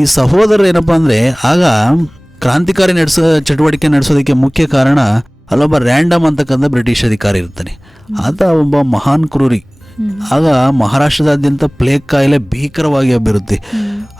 ಈ ಸಹೋದರರು ಏನಪ್ಪ ಅಂದರೆ ಆಗ ಕ್ರಾಂತಿಕಾರಿ ನಡೆಸೋ, ಚಟುವಟಿಕೆ ನಡೆಸೋದಕ್ಕೆ ಮುಖ್ಯ ಕಾರಣ ಅಲ್ಲೊಬ್ಬ ರ್ಯಾಂಡಮ್ ಅಂತಕ್ಕಂಥ ಬ್ರಿಟಿಷ್ ಅಧಿಕಾರಿ ಇರ್ತಾನೆ. ಆತ ಒಬ್ಬ ಮಹಾನ್ ಕ್ರೂರಿ. ಆಗ ಮಹಾರಾಷ್ಟ್ರದಾದ್ಯಂತ ಪ್ಲೇಗ್ ಕಾಯಿಲೆ ಭೀಕರವಾಗಿ ಹಬ್ಬಿರುತ್ತೆ.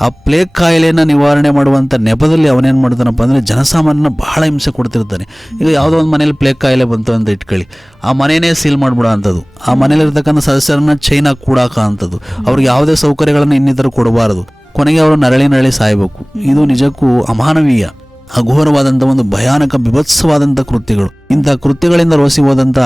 ಆ ಪ್ಲೇಗ್ ಕಾಯಿಲೆನ ನಿವಾರಣೆ ಮಾಡುವಂಥ ನೆಪದಲ್ಲಿ ಅವನೇನು ಮಾಡ್ತಾನಪ್ಪ ಅಂದರೆ ಜನಸಾಮಾನ್ಯನ ಬಹಳ ಹಿಂಸೆ ಕೊಡ್ತಿರ್ತಾನೆ. ಈಗ ಯಾವುದೋ ಒಂದು ಮನೇಲಿ ಪ್ಲೇಗ್ ಕಾಯಿಲೆ ಬಂತು ಅಂತ ಇಟ್ಕೊಳ್ಳಿ. ಆ ಮನೆಯೇ ಸೀಲ್ ಮಾಡಿಬಿಡೋ ಅಂಥದ್ದು ಆ ಮನೇಲಿರ್ತಕ್ಕಂಥ ಸದಸ್ಯರನ್ನ ಚೈನಾ ಕೂಡಾಕ ಅಂಥದ್ದು ಅವ್ರಿಗೆ ಯಾವುದೇ ಸೌಕರ್ಯಗಳನ್ನು ಇನ್ನಿತರ ಕೊಡಬಾರದು. ಕೊನೆಗೆ ಅವರು ನರಳಿ ನರಳಿ ಸಾಯಬೇಕು. ಇದು ನಿಜಕ್ಕೂ ಅಮಾನವೀಯ. ಅಘೋರವಾದಂಥ ಒಂದು ಭಯಾನಕ ಬಿಭತ್ಸವಾದಂಥ ಕೃತ್ಯಗಳು. ಇಂಥ ಕೃತ್ಯಗಳಿಂದ ರೋಸಿ ಹೋದಂಥ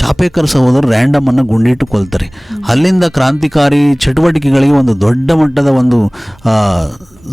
ಚಾಪೇಕರ್ ಸಹೋದರು ರ್ಯಾಂಡಮ್ ಅನ್ನು ಗುಂಡಿಟ್ಟು ಕೊಲ್ತಾರೆ ಅಲ್ಲಿಂದ ಕ್ರಾಂತಿಕಾರಿ ಚಟುವಟಿಕೆಗಳಿಗೆ ಒಂದು ದೊಡ್ಡ ಮಟ್ಟದ ಒಂದು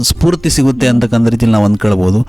ಸ್ಫೂರ್ತಿ ಸಿಗುತ್ತೆ ಅಂತಕ್ಕಂಥ ರೀತಿಯಲ್ಲಿ ನಾವು ಅಂದ್ಕೊಳ್ಬೋದು.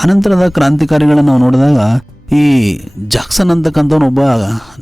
ಆನಂತರದ ಕ್ರಾಂತಿಕಾರಿಗಳನ್ನು ನಾವು ನೋಡಿದಾಗ ಈ ಜಾಕ್ಸನ್ ಅಂತಕ್ಕಂಥವನು ಒಬ್ಬ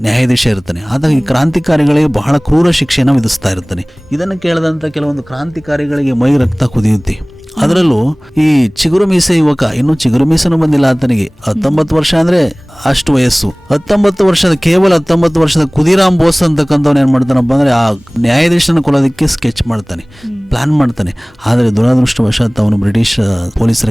ನ್ಯಾಯಾಧೀಶ ಇರ್ತಾನೆ. ಆದಾಗ ಈ ಕ್ರಾಂತಿಕಾರಿಗಳಿಗೆ ಬಹಳ ಕ್ರೂರ ಶಿಕ್ಷೆಯನ್ನು ವಿಧಿಸ್ತಾ ಇರ್ತಾನೆ. ಇದನ್ನು ಕೇಳಿದಂಥ ಕೆಲವೊಂದು ಕ್ರಾಂತಿಕಾರಿಗಳಿಗೆ ಮೈ ರಕ್ತ ಕುದಿಯುತ್ತೆ. ಅದರಲ್ಲೂ ಈ ಚಿಗುರು ಮೀಸೆ ಯುವಕ, ಇನ್ನು ಚಿಗುರು ಮೀಸನು ಬಂದಿಲ್ಲ ಆತನಿಗೆ. ಹತ್ತೊಂಬತ್ತು ವರ್ಷ ಅಂದ್ರೆ ಅಷ್ಟು ವಯಸ್ಸು. ಹತ್ತೊಂಬತ್ತು ವರ್ಷದ, ಕೇವಲ ಹತ್ತೊಂಬತ್ತು ವರ್ಷದ ಕುದಿರಾಮ್ ಬೋಸ್ ಅಂತಕ್ಕಂಥವ್ನು ಏನು ಮಾಡ್ತಾನಪ್ಪ ಅಂದ್ರೆ ಆ ನ್ಯಾಯಾಧೀಶನ ಕೊಲ್ಲೋದಕ್ಕೆ ಸ್ಕೆಚ್ ಮಾಡ್ತಾನೆ. ಪ್ಲಾನ್ ಮಾಡ್ತಾನೆ. ಆದರೆ ದುರದೃಷ್ಟವಶಾತ್ ಅವನು ಬ್ರಿಟಿಷ್ ಪೊಲೀಸರ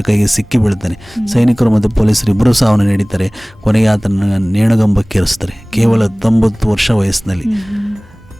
ಕೈಗೆ ಸಿಕ್ಕಿ ಬೀಳ್ತಾನೆ. ಸೈನಿಕರು ಮತ್ತು ಪೊಲೀಸರು ಇಬ್ಬರು ಸಹ ಅವನು ನೀಡಿದ್ದಾರೆ ಕೊನೆಗೆ ಆತನ ನೇಣಗಂಬಕ್ಕೇರಿಸ್ತಾರೆ ಕೇವಲ ಹತ್ತೊಂಬತ್ತು ವರ್ಷ ವಯಸ್ಸಿನಲ್ಲಿ.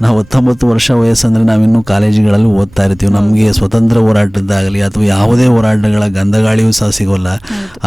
ನಾವು ಹತ್ತೊಂಬತ್ತು ವರ್ಷ ವಯಸ್ಸಂದರೆ ನಾವಿನ್ನೂ ಕಾಲೇಜುಗಳಲ್ಲಿ ಓದ್ತಾ ಇರ್ತೀವಿ. ನಮಗೆ ಸ್ವತಂತ್ರ ಹೋರಾಟದ್ದಾಗಲಿ ಅಥವಾ ಯಾವುದೇ ಹೋರಾಟಗಳ ಗಂಧಗಾಳಿಯೂ ಸಹ ಸಿಗೋಲ್ಲ.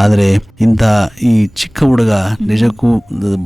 ಆದರೆ ಇಂಥ ಈ ಚಿಕ್ಕ ಹುಡುಗ ನಿಜಕ್ಕೂ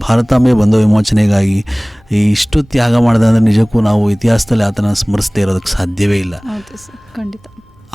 ಭಾರತಾಂಬೆ ಬಂದ ವಿಮೋಚನೆಗಾಗಿ ಈ ಇಷ್ಟು ತ್ಯಾಗ ಮಾಡಿದ ಅಂದರೆ ನಿಜಕ್ಕೂ ನಾವು ಇತಿಹಾಸದಲ್ಲಿ ಆತನ ಸ್ಮರಿಸದೇ ಇರೋದಕ್ಕೆ ಸಾಧ್ಯವೇ ಇಲ್ಲ. ಖಂಡಿತ.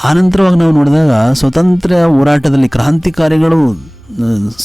ಆನಂತರವಾಗಿ ನಾವು ನೋಡಿದಾಗ ಸ್ವತಂತ್ರ ಹೋರಾಟದಲ್ಲಿ ಕ್ರಾಂತಿಕಾರಿಗಳು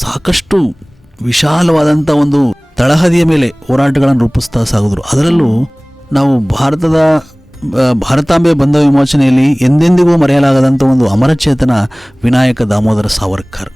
ಸಾಕಷ್ಟು ವಿಶಾಲವಾದಂಥ ಒಂದು ತಳಹದಿಯ ಮೇಲೆ ಹೋರಾಟಗಳನ್ನು ರೂಪಿಸ್ತಾ ಸಾಗಿದ್ರು. ಅದರಲ್ಲೂ ನಾವು ಭಾರತದ ಭಾರತಾಂಬೆ ಬಂಧ ವಿಮೋಚನೆಯಲ್ಲಿ ಎಂದೆಂದಿಗೂ ಮರೆಯಲಾಗದಂಥ ಒಂದು ಅಮರಚೇತನ ವಿನಾಯಕ ದಾಮೋದರ ಸಾವರ್ಕರ್.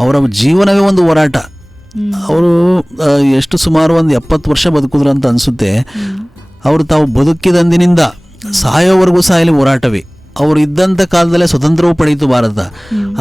ಅವರ ಜೀವನವೇ ಒಂದು ಹೋರಾಟ. ಅವರು ಎಷ್ಟು ಸುಮಾರು ಒಂದು ಎಪ್ಪತ್ತು ವರ್ಷ ಬದುಕಿದ್ರು ಅಂತ ಅನಿಸುತ್ತೆ ಅವರು ತಾವು ಬದುಕಿದಂದಿನಿಂದ ಸಾಯೋವರೆಗೂ ಸಹ ಇಲ್ಲಿ ಹೋರಾಟವೇ. ಅವರು ಇದ್ದಂಥ ಕಾಲದಲ್ಲೇ ಸ್ವತಂತ್ರವೂ ಪಡೆಯಿತು ಭಾರತ.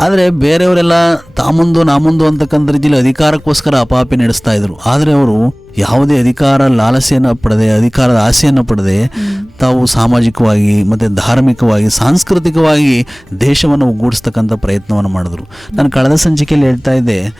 ಆದರೆ ಬೇರೆಯವರೆಲ್ಲ ತಾಮುಂದು ನಾಮುಂದು ಅಂತಕ್ಕಂಥ ರೀತಿಯಲ್ಲಿ ಅಧಿಕಾರಕ್ಕೋಸ್ಕರ ಅಪಾಪಿ ನಡೆಸ್ತಾ ಇದ್ರು. ಆದರೆ ಅವರು ಯಾವುದೇ ಅಧಿಕಾರ ಲಾಲಸೆಯನ್ನು ಪಡೆದೆ, ಅಧಿಕಾರದ ಆಸೆಯನ್ನು ಪಡೆದೆ, ತಾವು ಸಾಮಾಜಿಕವಾಗಿ ಮತ್ತು ಧಾರ್ಮಿಕವಾಗಿ, ಸಾಂಸ್ಕೃತಿಕವಾಗಿ ದೇಶವನ್ನು ಒಗ್ಗೂಡಿಸ್ತಕ್ಕಂಥ ಪ್ರಯತ್ನವನ್ನು ಮಾಡಿದ್ರು. ನಾನು ಕಳೆದ ಸಂಚಿಕೆಯಲ್ಲಿ ಹೇಳ್ತಾ ಇದ್ದೆ,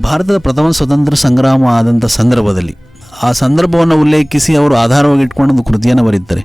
ಭಾರತದ ಪ್ರಥಮ ಸ್ವತಂತ್ರ ಸಂಗ್ರಾಮ ಆದಂಥ ಸಂದರ್ಭದಲ್ಲಿ, ಆ ಸಂದರ್ಭವನ್ನು ಉಲ್ಲೇಖಿಸಿ ಅವರು ಆಧಾರವಾಗಿ ಇಟ್ಕೊಂಡು ಒಂದು ಕೃತಿಯನ್ನು ಬರೀತಾರೆ,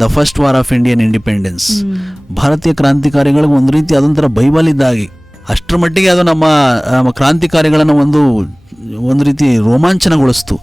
the first war of Indian independence. ಭಾರತೀಯ ಕ್ರಾಂತಿಕಾರಿಗಳಿಗೆ ಒಂದು ರೀತಿ ಅದೊಂಥರ ಬೈಬಲ್ ಇದ್ದಾಗಿ ಅಷ್ಟರ ಮಟ್ಟಿಗೆ ಅದು ನಮ್ಮ ನಮ್ಮ ಕ್ರಾಂತಿಕಾರಿಗಳನ್ನು ಒಂದು ಒಂದು ರೀತಿ ರೋಮಾಂಚನಗೊಳಿಸ್ತು.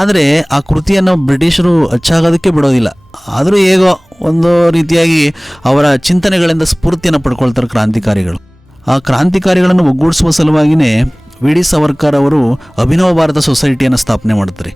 ಆದರೆ ಆ ಕೃತಿಯನ್ನು ಬ್ರಿಟಿಷರು ಅಚ್ಚಾಗೋದಕ್ಕೆ ಬಿಡೋದಿಲ್ಲ. ಆದರೂ ಹೇಗೋ ಒಂದು ರೀತಿಯಾಗಿ ಅವರ ಚಿಂತನೆಗಳಿಂದ ಸ್ಫೂರ್ತಿಯನ್ನು ಪಡ್ಕೊಳ್ತಾರೆ ಕ್ರಾಂತಿಕಾರಿಗಳು. ಆ ಕ್ರಾಂತಿಕಾರಿಗಳನ್ನು ಒಗ್ಗೂಡಿಸುವ ಸಲುವಾಗಿಯೇ ವಿ ಡಿ ಸಾವರ್ಕರ್ ಅವರು ಅಭಿನವ ಭಾರತ ಸೊಸೈಟಿಯನ್ನು ಸ್ಥಾಪನೆ ಮಾಡ್ತಾರೆ.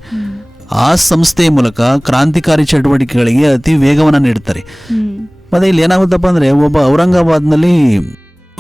ಆ ಸಂಸ್ಥೆಯ ಮೂಲಕ ಕ್ರಾಂತಿಕಾರಿ ಚಟುವಟಿಕೆಗಳಿಗೆ ಅತಿ ವೇಗವನ್ನು ನೀಡ್ತಾರೆ. ಮತ್ತು ಇಲ್ಲಿ ಏನಾಗುತ್ತಪ್ಪ ಅಂದರೆ ಒಬ್ಬ ಔರಂಗಾಬಾದ್ನಲ್ಲಿ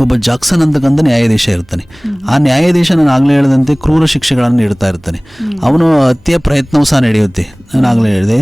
ಒಬ್ಬ ಜಾಕ್ಸನ್ ಅಂತಕ್ಕಂಥ ನ್ಯಾಯಾಧೀಶ ಇರ್ತಾನೆ. ಆ ನ್ಯಾಯಾಧೀಶ ನಾನು ಆಗಲೇ ಹೇಳಿದಂತೆ ಕ್ರೂರ ಶಿಕ್ಷೆಗಳನ್ನು ನೀಡ್ತಾ ಇರ್ತಾನೆ. ಅವನು ಹತ್ಯೆ ಪ್ರಯತ್ನವೂ ಸಹ ನಡೆಯುತ್ತೆ. ನಾನು ಆಗಲೇ ಹೇಳಿದೆ.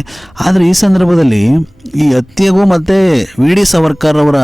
ಆದರೆ ಈ ಸಂದರ್ಭದಲ್ಲಿ ಈ ಹತ್ಯೆಗೂ ಮತ್ತು ವಿ ಡಿ ಸಾವರ್ಕರ್ ಅವರ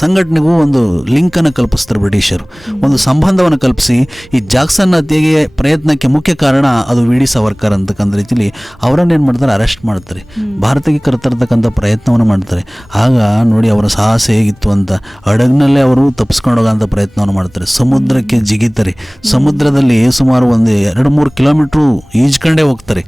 ಸಂಘಟನೆಗೂ ಒಂದು ಲಿಂಕನ್ನು ಕಲ್ಪಿಸ್ತಾರೆ ಬ್ರಿಟಿಷರು. ಒಂದು ಸಂಬಂಧವನ್ನು ಕಲ್ಪಿಸಿ ಈ ಜಾಕ್ಸನ್ ಹತ್ಯೆಗೆ ಪ್ರಯತ್ನಕ್ಕೆ ಮುಖ್ಯ ಕಾರಣ ಅದು ವಿ ಡಿ ಸಾವರ್ಕರ್ ಅಂತಕ್ಕಂಥ ರೀತಿಯಲ್ಲಿ ಅವರನ್ನು ಏನು ಮಾಡ್ತಾರೆ, ಅರೆಸ್ಟ್ ಮಾಡ್ತಾರೆ. ಭಾರತಕ್ಕೆ ಕರೆತರ್ತಕ್ಕಂಥ ಪ್ರಯತ್ನವನ್ನು ಮಾಡ್ತಾರೆ. ಆಗ ನೋಡಿ ಅವರ ಸಾಹಸ ಹೇಗಿತ್ತು ಅಂತ ಹಡಗಿನಲ್ಲೇ ಅವರು ತಪ್ಪಿಸ್ಕೊಂಡು ಹೋಗೋಂಥ ಪ್ರಯತ್ನವನ್ನು ಮಾಡ್ತಾರೆ. ಸಮುದ್ರಕ್ಕೆ ಜಿಗಿತಾರೆ. ಸಮುದ್ರದಲ್ಲಿ ಸುಮಾರು ಒಂದು ಎರಡು ಮೂರು ಕಿಲೋಮೀಟ್ರು ಈಜ್ಕೊಂಡೇ ಹೋಗ್ತಾರೆ.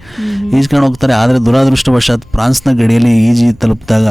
ಈಜ್ಕೊಂಡು ಹೋಗ್ತಾರೆ ಆದರೆ ದುರಾದೃಷ್ಟವಶಾತ್ ಫ್ರಾನ್ಸ್ನ ಗಡಿಯಲ್ಲಿ ಈಜಿ ತಲುಪಿದಾಗ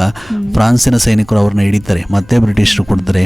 ಫ್ರಾನ್ಸಿನ ಸೈನಿಕರು ಅವ್ರನ್ನ ಹಿಡಿತಾರೆ. ಮತ್ತೆ ಬ್ರಿಟಿಷರು ಕೊಡ್ತಾರೆ.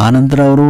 ಆನಂತರ ಅವರು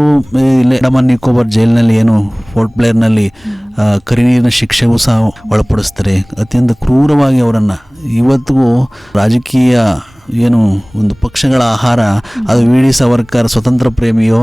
ಇಲ್ಲೇ ಡಮನ್ ನಿಕೋಬಾರ್ ಜೈಲಿನಲ್ಲಿ ಏನು ಫೋರ್ಟ್ ಪ್ಲೇರ್ನಲ್ಲಿ ಕರಿನೀರಿನ ಶಿಕ್ಷೆಗೂ ಸಹ ಒಳಪಡಿಸ್ತಾರೆ. ಅತ್ಯಂತ ಕ್ರೂರವಾಗಿ ಅವರನ್ನು. ಇವತ್ತಿಗೂ ರಾಜಕೀಯ ಏನು ಒಂದು ಪಕ್ಷಗಳ ಆಹಾರ ಅದು ವಿ ಡಿ ಸಾವರ್ಕರ್ ಸ್ವತಂತ್ರ ಪ್ರೇಮಿಯೋ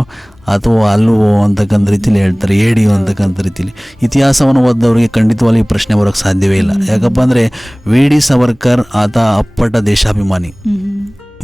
ಅಥವಾ ಅಲ್ಲವೋ ಅಂತಕ್ಕಂಥ ರೀತಿಯಲ್ಲಿ ಹೇಳ್ತಾರೆ ಏಡಿಯೋ ಅಂತಕ್ಕಂಥ ರೀತಿಲಿ. ಇತಿಹಾಸವನ್ನು ಓದ್ದವರಿಗೆ ಖಂಡಿತವಾಗಿ ಈ ಪ್ರಶ್ನೆ ಬರೋಕ್ಕೆ ಸಾಧ್ಯವೇ ಇಲ್ಲ. ಯಾಕಪ್ಪ ಅಂದರೆ ವಿ ಡಿ ಸಾವರ್ಕರ್ ಆತ ಅಪ್ಪಟ ದೇಶಾಭಿಮಾನಿ.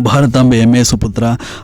ಭಾರತಾಂಬೆ ಎಮ್ಮೆ ಸುಪುತ್ರ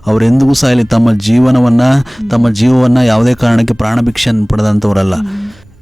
ಅವರೆಂದಿಗೂ ಸಹ ಇಲ್ಲಿ ತಮ್ಮ ಜೀವನವನ್ನು ತಮ್ಮ ಜೀವವನ್ನು ಯಾವುದೇ ಕಾರಣಕ್ಕೆ ಪ್ರಾಣಭಿಕ್ಷೆಯನ್ನು ಪಡೆದಂಥವರಲ್ಲ.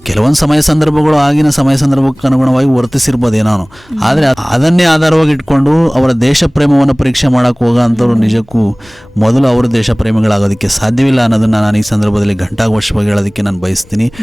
ಕೆಲವೊಂದು ಸಮಯ ಸಂದರ್ಭಗಳು ಆಗಿನ ಸಮಯ ಸಂದರ್ಭಕ್ಕೆ ಅನುಗುಣವಾಗಿ ವರ್ತಿಸಿರ್ಬೋದೇನೋ ಆದರೆ ಅದನ್ನೇ ಆಧಾರವಾಗಿ ಇಟ್ಕೊಂಡು ಅವರ ದೇಶ ಪ್ರೇಮವನ್ನು ಪರೀಕ್ಷೆ ಮಾಡೋಕೆ ಹೋಗೋ ಅಂಥವ್ರು ನಿಜಕ್ಕೂ ಮೊದಲು ಅವರು ದೇಶ ಪ್ರೇಮಿಗಳಾಗೋದಕ್ಕೆ ಸಾಧ್ಯವಿಲ್ಲ ಅನ್ನೋದನ್ನು ನಾನು ಈ ಸಂದರ್ಭದಲ್ಲಿ ಘಂಟಾಘೋಷವಾಗಿ ಹೇಳೋದಕ್ಕೆ ನಾನು ಬಯಸ್ತೀನಿ.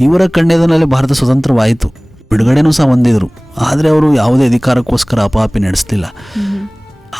ಇವರ ಕಣ್ಣೆದನಲ್ಲಿ ಭಾರತ ಸ್ವತಂತ್ರವಾಯಿತು. ಬಿಡುಗಡೆನೂ ಸಹ ಹೊಂದಿದ್ರು. ಆದರೆ ಅವರು ಯಾವುದೇ ಅಧಿಕಾರಕ್ಕೋಸ್ಕರ ಅಪಾಪಿ ನಡೆಸ್ತಿಲ್ಲ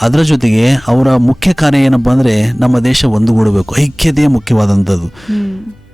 ಅದರ ಜೊತೆಗೆ ಅವರ ಮುಖ್ಯ ಕಾರ್ಯ ಏನಪ್ಪ ಅಂದರೆ ನಮ್ಮ ದೇಶ ಒಂದುಗೂಡಬೇಕು. ಐಕ್ಯತೆಯೇ ಮುಖ್ಯವಾದಂಥದ್ದು.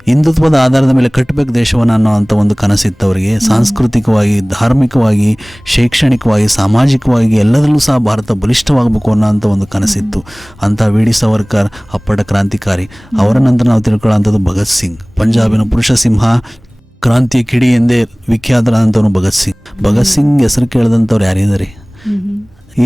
ಹಿಂದುತ್ವದ ಆಧಾರದ ಮೇಲೆ ಕಟ್ಟಬೇಕು ದೇಶವನ್ನು ಅನ್ನೋ ಅಂಥ ಒಂದು ಕನಸಿತ್ತು ಅವರಿಗೆ ಸಾಂಸ್ಕೃತಿಕವಾಗಿ ಧಾರ್ಮಿಕವಾಗಿ ಶೈಕ್ಷಣಿಕವಾಗಿ ಸಾಮಾಜಿಕವಾಗಿ ಎಲ್ಲದರಲ್ಲೂ ಸಹ ಭಾರತ ಬಲಿಷ್ಠವಾಗಬೇಕು ಅನ್ನೋ ಅಂಥ ಒಂದು ಕನಸಿತ್ತು. ಅಂಥ ವಿ ಡಿ ಸಾವರ್ಕರ್ ಅಪ್ಪಟ ಕ್ರಾಂತಿಕಾರಿ ಅವರ ನಂತರ ನಾವು ತಿಳ್ಕೊಳ್ಳೋಂಥದ್ದು ಭಗತ್ ಸಿಂಗ್. ಪಂಜಾಬಿನ ಪುರುಷ ಸಿಂಹ ಕ್ರಾಂತಿಯ ಕಿಡಿ ಎಂದೇ ವಿಖ್ಯಾತರಾದಂಥವನು ಭಗತ್ ಸಿಂಗ್. ಭಗತ್ ಸಿಂಗ್ ಹೆಸರು ಕೇಳಿದಂಥವ್ರು ಯಾರಿದ್ದಾರೆ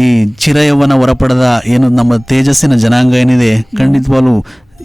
ಈ ಚಿರಯವನ ಹೊರಪಡೆದ ಏನು ನಮ್ಮ ತೇಜಸ್ಸಿನ ಜನಾಂಗ ಏನಿದೆ? ಖಂಡಿತವಾಗ್ಲೂ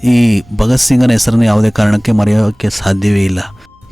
ಈ ಭಗತ್ ಸಿಂಗನ ಹೆಸರನ್ನು ಯಾವುದೇ ಕಾರಣಕ್ಕೆ ಮರೆಯೋಕ್ಕೆ ಸಾಧ್ಯವೇ ಇಲ್ಲ.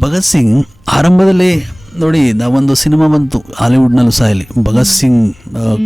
ಭಗತ್ ಸಿಂಗ್ ಆರಂಭದಲ್ಲಿ ನೋಡಿ ನಾವೊಂದು ಸಿನಿಮಾ ಬಂತು ಹಾಲಿವುಡ್ನಲ್ಲೂ ಸಹ ಇಲ್ಲಿ ಭಗತ್ ಸಿಂಗ್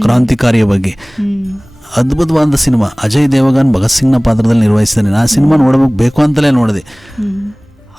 ಕ್ರಾಂತಿಕಾರಿಯ ಬಗ್ಗೆ. ಅದ್ಭುತವಾದ ಸಿನಿಮಾ. ಅಜಯ್ ದೇವಗನ್ ಭಗತ್ ಸಿಂಗ್ನ ಪಾತ್ರದಲ್ಲಿ ನಿರ್ವಹಿಸಿದ್ದಾನೆ. ನಾನು ಆ ಸಿನಿಮಾ ನೋಡಬೇಕು ಬೇಕು ಅಂತಲೇ ನೋಡಿದೆ.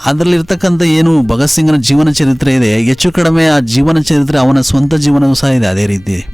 ಅದರಲ್ಲಿರ್ತಕ್ಕಂಥ ಏನು ಭಗತ್ ಸಿಂಗ್ನ ಜೀವನ ಚರಿತ್ರೆ ಇದೆ ಹೆಚ್ಚು ಕಡಿಮೆ ಆ ಜೀವನ ಚರಿತ್ರೆ ಅವನ ಸ್ವಂತ ಜೀವನವೂ ಸಹ ಇದೆ ಅದೇ ರೀತಿ.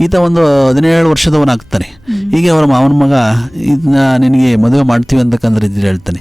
ಈತ ಒಂದು ಹದಿನೇಳು ವರ್ಷದವನಾಗ್ತಾನೆ. ಹೀಗೆ ಅವರ ಮಾವನ ಮಗ ಇದನ್ನ ನಿನಗೆ ಮದುವೆ ಮಾಡ್ತೀವಿ ಅಂತಕ್ಕಂಥ ರೀತಿಯಲ್ಲಿ ಹೇಳ್ತಾನೆ.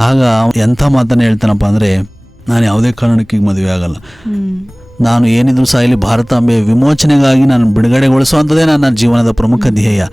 ಆಗ ಎಂಥ ಮಾತನ್ನು ಹೇಳ್ತಾನಪ್ಪ ಅಂದರೆ ನಾನು ಯಾವುದೇ ಕಾರಣಕ್ಕೆ ಮದುವೆ ಆಗಲ್ಲ. ನಾನು ಏನಿದ್ರು ಸಹ ಇಲ್ಲಿ ಭಾರತಾಂಬೆ ವಿಮೋಚನೆಗಾಗಿ ನಾನು ಬಿಡುಗಡೆಗೊಳಿಸುವಂಥದ್ದೇ ನನ್ನ ಜೀವನದ ಪ್ರಮುಖ ಧ್ಯೇಯ.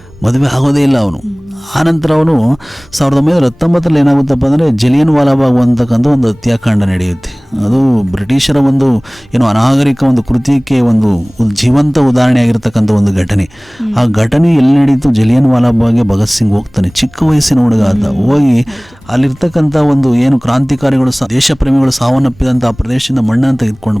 ಮದುವೆ ಆಗೋದೇ ಇಲ್ಲ ಅವನು. ಆನಂತರ ಅವನು ಸಾವಿರದ ಒಂಬೈನೂರ ಹತ್ತೊಂಬತ್ತರಲ್ಲಿ ಏನಾಗುತ್ತಪ್ಪ ಅಂದರೆ ಜಲಿಯನ್ ವಾಲಾಬಾಗ್ ಅಂತಕ್ಕಂಥ ಒಂದು ಹತ್ಯಾಕಾಂಡ ನಡೆಯುತ್ತೆ. ಅದು ಬ್ರಿಟಿಷರ ಒಂದು ಏನು ಅನಾಗರಿಕ ಒಂದು ಕೃತ್ಯಕ್ಕೆ ಒಂದು ಜೀವಂತ ಉದಾಹರಣೆ ಆಗಿರ್ತಕ್ಕಂಥ ಒಂದು ಘಟನೆ. ಆ ಘಟನೆ ಎಲ್ಲಿ ನಡೀತು? ಜಲಿಯನ್ ವಾಲಾಬಾಗ್ಗೆ ಭಗತ್ ಸಿಂಗ್ ಹೋಗ್ತಾನೆ. ಚಿಕ್ಕ ವಯಸ್ಸಿನ ಹುಡುಗ ಆತ. ಹೋಗಿ ಅಲ್ಲಿರ್ತಕ್ಕಂಥ ಒಂದು ಏನು ಕ್ರಾಂತಿಕಾರಿಗಳು ಸಹ ದೇಶ ಪ್ರೇಮಿಗಳು ಸಾವನ್ನಪ್ಪಿದಂಥ ಆ ಪ್ರದೇಶದಿಂದ ಮಣ್ಣನ್ನು ತೆಗೆದುಕೊಂಡು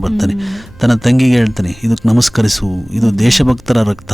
ಬರ್ತಾನೆ ತನ್ನ ತಂಗಿಗೆ ಹೇಳ್ತಾನೆ ಇದಕ್ಕೆ ನಮಸ್ಕರಿಸು ಇದು ದೇಶಭಕ್ತರ ರಕ್ತ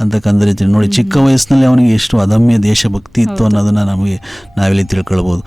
ಅಂತಕ್ಕಂಥ ರೀತಿ ನೋಡಿ ಚಿಕ್ಕ ವಯಸ್ಸಿನಲ್ಲಿ ಅವನಿಗೆ ಎಷ್ಟು ಅದಮ್ಯ ದೇಶಭಕ್ತಿ ಇತ್ತು ಅನ್ನೋದನ್ನ ನಮಗೆ ನಾವಿಲ್ಲಿ ತಿಳ್ಕೊಳ್ಬೋದು.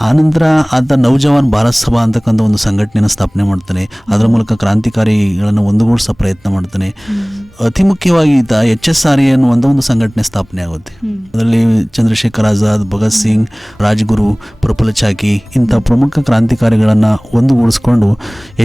ಆನಂತರ ಆತ ನವಜವಾನ್ ಭಾರತ್ ಸಭಾ ಅಂತಕ್ಕಂಥ ಒಂದು ಸಂಘಟನೆಯನ್ನು ಸ್ಥಾಪನೆ ಮಾಡ್ತಾನೆ. ಅದರ ಮೂಲಕ ಕ್ರಾಂತಿಕಾರಿಗಳನ್ನು ಒಂದುಗೂಡಿಸೋ ಪ್ರಯತ್ನ ಮಾಡ್ತಾನೆ. ಅತಿ ಮುಖ್ಯವಾಗಿ ಈತ ಎಚ್ ಎಸ್ ಆರ್ ಎ ಅನ್ನುವಂಥ ಒಂದು ಸಂಘಟನೆ ಸ್ಥಾಪನೆ ಆಗುತ್ತೆ. ಅದರಲ್ಲಿ ಚಂದ್ರಶೇಖರ್ ಆಜಾದ್ ಭಗತ್ ಸಿಂಗ್ ರಾಜ್ಗುರು ಪ್ರಫುಲ್ಲ ಚಾಕಿ ಇಂಥ ಪ್ರಮುಖ ಕ್ರಾಂತಿಕಾರಿಗಳನ್ನು ಒಂದುಗೂಡಿಸ್ಕೊಂಡು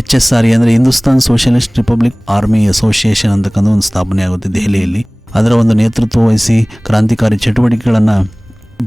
ಎಚ್ ಎಸ್ ಆರ್ ಎ ಅಂದರೆ Hindustan socialist republic army association ಅಂತಕ್ಕಂಥ ಒಂದು ಸ್ಥಾಪನೆ ಆಗುತ್ತೆ ದೆಹಲಿಯಲ್ಲಿ. ಅದರ ಒಂದು ನೇತೃತ್ವ ವಹಿಸಿ ಕ್ರಾಂತಿಕಾರಿ ಚಟುವಟಿಕೆಗಳನ್ನು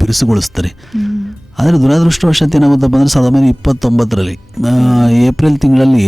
ಬಿರುಸುಗೊಳಿಸ್ತಾರೆ. ಆದರೆ ದುರದೃಷ್ಟವಶಾತ್ ಏನಾಗುತ್ತಪ್ಪ ಅಂದರೆ ಸಾವಿರದ ಒಂಬೈನೂರ ಇಪ್ಪತ್ತೊಂಬತ್ತರಲ್ಲಿ ಏಪ್ರಿಲ್ ತಿಂಗಳಲ್ಲಿ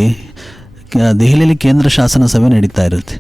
ದೆಹಲಿಯಲ್ಲಿ ಕೇಂದ್ರ ಶಾಸನ ಸಭೆ ನಡೀತಾ ಇರುತ್ತೆ.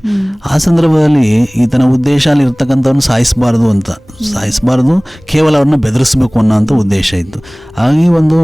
ಆ ಸಂದರ್ಭದಲ್ಲಿ ಈತನ ಉದ್ದೇಶ ಅಲ್ಲಿ ಇರ್ತಕ್ಕಂಥವ್ರನ್ನ ಸಾಯಿಸಬಾರ್ದು ಅಂತ. ಸಾಯಿಸಬಾರ್ದು ಕೇವಲ ಅವ್ರನ್ನ ಬೆದರಿಸಬೇಕು ಅನ್ನೋಂಥ ಉದ್ದೇಶ ಇತ್ತು. ಹಾಗೆ ಒಂದು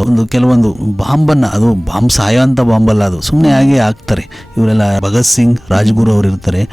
ಒಂದು ಕೆಲವೊಂದು ಬಾಂಬನ್ನು ಅದು ಬಾಂಬ್ ಸಾಯೋ ಅಂಥ ಬಾಂಬಲ್ಲ ಅದು. ಸುಮ್ಮನೆ ಹಾಗೆ ಹಾಕ್ತಾರೆ. ಇವರೆಲ್ಲ ಭಗತ್ ಸಿಂಗ್ ರಾಜ್ಗುರು ಅವರು ಇರ್ತಾರೆ.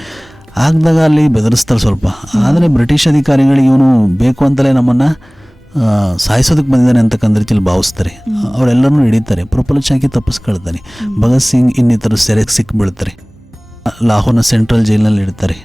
ಆಗದಾಗ ಅಲ್ಲಿ ಬೆದರಿಸ್ತಾರೆ ಸ್ವಲ್ಪ. ಆದರೆ ಬ್ರಿಟಿಷ್ ಅಧಿಕಾರಿಗಳಿಗೆ ಇವನು ಬೇಕು ಅಂತಲೇ ನಮ್ಮನ್ನು ಸಾಯಿಸೋದಕ್ಕೆ ಬಂದಿದ್ದಾನೆ ಅಂತಕ್ಕಂಥ ರೀತಿಯಲ್ಲಿ ಭಾವಿಸ್ತಾರೆ. ಅವರೆಲ್ಲರೂ ಹಿಡಿತಾರೆ ಪ್ರೊಪಲಚ್ ಹಾಕಿ ತಪ್ಪಿಸ್ಕೊಳ್ತಾನೆ ಭಗತ್ ಸಿಂಗ್ ಇನ್ನಿತರ ಸೆರೆಗೆ ಸಿಕ್ಬಿಡ್ತಾರೆ. ಲಾಹೋರ್ನ ಸೆಂಟ್ರಲ್ ಜೈಲಿನಲ್ಲಿ ಇಡ್ತಾರೆ.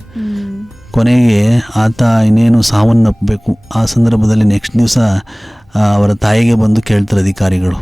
ಕೊನೆಗೆ ಆತ ಇನ್ನೇನು ಸಾವನ್ನಪ್ಪಬೇಕು ಆ ಸಂದರ್ಭದಲ್ಲಿ ನೆಕ್ಸ್ಟ್ ದಿವಸ ಅವರ ತಾಯಿಗೆ ಬಂದು ಕೇಳ್ತಾರೆ ಅಧಿಕಾರಿಗಳು.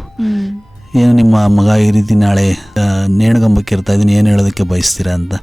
ಏನು ನಿಮ್ಮ ಮಗ ಈ ರೀತಿ ನಾಳೆ ನೇಣಗಂಬಕ್ಕೆ ಇರ್ತಾ ಇದ್ದೀನಿ, ಏನು ಹೇಳೋದಕ್ಕೆ ಬಯಸ್ತೀರಾ ಅಂತ.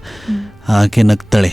ಆಕೆ ನಗ್ತಾಳೆ.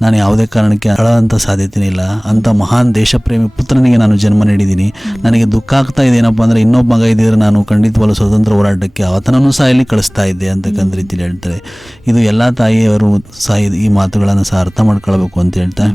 ನಾನು ಯಾವುದೇ ಕಾರಣಕ್ಕೆ ಅಂತ ಸಾಧ್ಯತೆನೇ ಇಲ್ಲ. ಅಂತ ಮಹಾನ್ ದೇಶಪ್ರೇಮಿ ಪುತ್ರನಿಗೆ ನಾನು ಜನ್ಮ ನೀಡಿದ್ದೀನಿ. ನನಗೆ ದುಃಖ ಆಗ್ತಾ ಇದೆ. ಏನಪ್ಪ ಅಂದರೆ ಇನ್ನೊಬ್ಬ ಮಗ ಇದ್ದಿದ್ರೆ ನಾನು ಖಂಡಿತವಾಗ್ಲೂ ಸ್ವತಂತ್ರ ಹೋರಾಟಕ್ಕೆ ಆತನನ್ನು ಸಹ ಇಲ್ಲಿ ಕಳಿಸ್ತಾ ಇದ್ದೆ ಅಂತಕ್ಕಂಥ ರೀತಿಯಲ್ಲಿ ಹೇಳ್ತಾರೆ. ಇದು ಎಲ್ಲ ತಾಯಿಯವರು ಸಹ ಈ ಮಾತುಗಳನ್ನು ಸಹ ಅರ್ಥ ಮಾಡ್ಕೊಳ್ಬೇಕು ಅಂತ ಹೇಳ್ತಾ.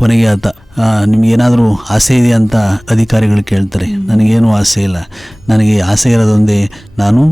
ಕೊನೆಗೆ ಆತ ನಿಮಗೇನಾದರೂ ಆಸೆ ಇದೆ ಅಂತ ಅಧಿಕಾರಿಗಳು ಕೇಳ್ತಾರೆ. ನನಗೇನು ಆಸೆ ಇಲ್ಲ. ನನಗೆ ಆಸೆ ಇರೋದೊಂದೇ ನಾನು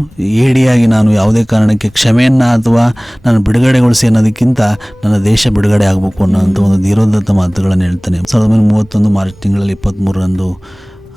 ಏಡಿಯಾಗಿ ನಾನು ಯಾವುದೇ ಕಾರಣಕ್ಕೆ ಕ್ಷಮೆಯನ್ನು ಅಥವಾ ನಾನು ಬಿಡುಗಡೆಗೊಳಿಸಿ ಅನ್ನೋದಕ್ಕಿಂತ ನನ್ನ ದೇಶ ಬಿಡುಗಡೆ ಆಗಬೇಕು ಅನ್ನೋಂಥ ಒಂದು ಧೀರೋದತ್ತ ಮಾತುಗಳನ್ನು ಹೇಳ್ತಾನೆ. ಸಾವಿರದ ಒಂಬೈನೂರ ಮೂವತ್ತೊಂದು ಮಾರ್ಚ್ ತಿಂಗಳಲ್ಲಿ ಇಪ್ಪತ್ತ್ಮೂರರಂದು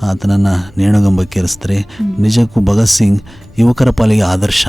ಆತನನ್ನು ನೇಣುಗಂಬಕ್ಕೆ ಏರಿಸ್ತಾರೆ. ನಿಜಕ್ಕೂ ಭಗತ್ ಸಿಂಗ್ ಯುವಕರ ಪಾಲಿಗೆ ಆದರ್ಶ.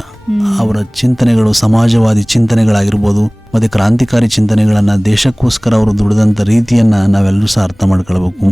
ಅವರ ಚಿಂತನೆಗಳು ಸಮಾಜವಾದಿ ಚಿಂತನೆಗಳಾಗಿರ್ಬೋದು, ಮತ್ತು ಕ್ರಾಂತಿಕಾರಿ ಚಿಂತನೆಗಳನ್ನು ದೇಶಕ್ಕೋಸ್ಕರ ಅವರು ದುಡಿದಂಥ ರೀತಿಯನ್ನು ನಾವೆಲ್ಲರೂ ಸಹ ಅರ್ಥ ಮಾಡ್ಕೊಳ್ಬೇಕು.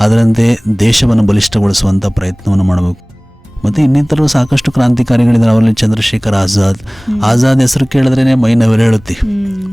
ಅದರಂತೆ ದೇಶವನ್ನು ಬಲಿಷ್ಠಗೊಳಿಸುವಂಥ ಪ್ರಯತ್ನವನ್ನು ಮಾಡಬೇಕು. ಮತ್ತು ಇನ್ನಿತರರು ಸಾಕಷ್ಟು ಕ್ರಾಂತಿಕಾರಿಗಳಿದ್ದಾರೆ. ಅವರಲ್ಲಿ ಚಂದ್ರಶೇಖರ್ ಆಜಾದ್. ಆಜಾದ್ ಹೆಸರು ಕೇಳಿದ್ರೇ ಮೈ ನವಿರೇಳುತ್ತೆ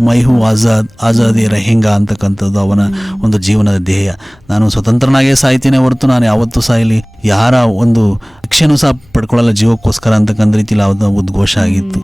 ಮೈ ಹೂ ಆಜಾದ್ ಆಜಾದಿ ರಹಿಂಗ ಅಂತಕ್ಕಂಥದ್ದು ಅವನ ಒಂದು ಜೀವನದ ಧ್ಯೇಯ. ನಾನು ಸ್ವತಂತ್ರನಾಗೇ ಸಾಯ್ತೀನಿ ಹೊರತು ನಾನು ಯಾವತ್ತೂ ಸಾಯಲಿ. ಯಾರ ಒಂದು ಶಿಕ್ಷೆನೂ ಸಹ ಪಡ್ಕೊಳ್ಳಲ್ಲ ಜೀವಕ್ಕೋಸ್ಕರ ಅಂತಕ್ಕಂಥ ರೀತಿಯಲ್ಲಿ ಅವನ ಉದ್ಘೋಷ ಆಗಿತ್ತು.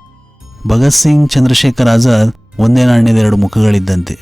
ಭಗತ್ ಸಿಂಗ್ ಚಂದ್ರಶೇಖರ್ ಆಜಾದ್ ಒಂದೇ ನಾಣ್ಯದ ಎರಡು ಮುಖಗಳಿದ್ದಂತೆ.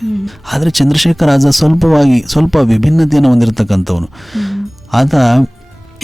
ಆದರೆ ಚಂದ್ರಶೇಖರ್ ಆಜಾದ್ ಸ್ವಲ್ಪವಾಗಿ ಸ್ವಲ್ಪ ವಿಭಿನ್ನತೆಯನ್ನು ಹೊಂದಿರತಕ್ಕಂಥವನು. ಆತ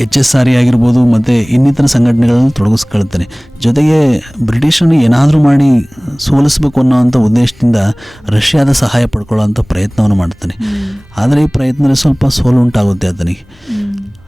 ಎಚ್ ಎಸ್ ಆರ್ ಆಗಿರ್ಬೋದು ಮತ್ತು ಇನ್ನಿತರ ಸಂಘಟನೆಗಳಲ್ಲಿ ತೊಡಗಿಸ್ಕೊಳ್ತಾನೆ. ಜೊತೆಗೆ ಬ್ರಿಟಿಷರನ್ನು ಏನಾದರೂ ಮಾಡಿ ಸೋಲಿಸಬೇಕು ಅನ್ನೋವಂಥ ಉದ್ದೇಶದಿಂದ ರಷ್ಯಾದ ಸಹಾಯ ಪಡ್ಕೊಳ್ಳೋವಂಥ ಪ್ರಯತ್ನವನ್ನು ಮಾಡ್ತಾನೆ. ಆದರೆ ಈ ಪ್ರಯತ್ನದಲ್ಲಿ ಸ್ವಲ್ಪ ಸೋಲು ಉಂಟಾಗುತ್ತೆ ಆತನಿಗೆ.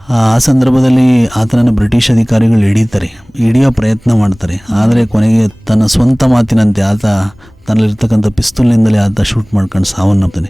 ಆ ಸಂದರ್ಭದಲ್ಲಿ ಆತನನ್ನು ಬ್ರಿಟಿಷ್ ಅಧಿಕಾರಿಗಳು ಹಿಡಿತಾರೆ ಹಿಡಿಯೋ ಪ್ರಯತ್ನ ಮಾಡ್ತಾರೆ. ಆದರೆ ಕೊನೆಗೆ ತನ್ನ ಸ್ವಂತ ಮಾತಿನಂತೆ ಆತ ತನ್ನಲ್ಲಿರ್ತಕ್ಕಂಥ ಪಿಸ್ತೂಲ್ನಿಂದಲೇ ಆತ ಶೂಟ್ ಮಾಡ್ಕೊಂಡು ಸಾವನ್ನಪ್ತಾನೆ.